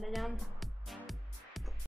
Ha. Jó, elvileg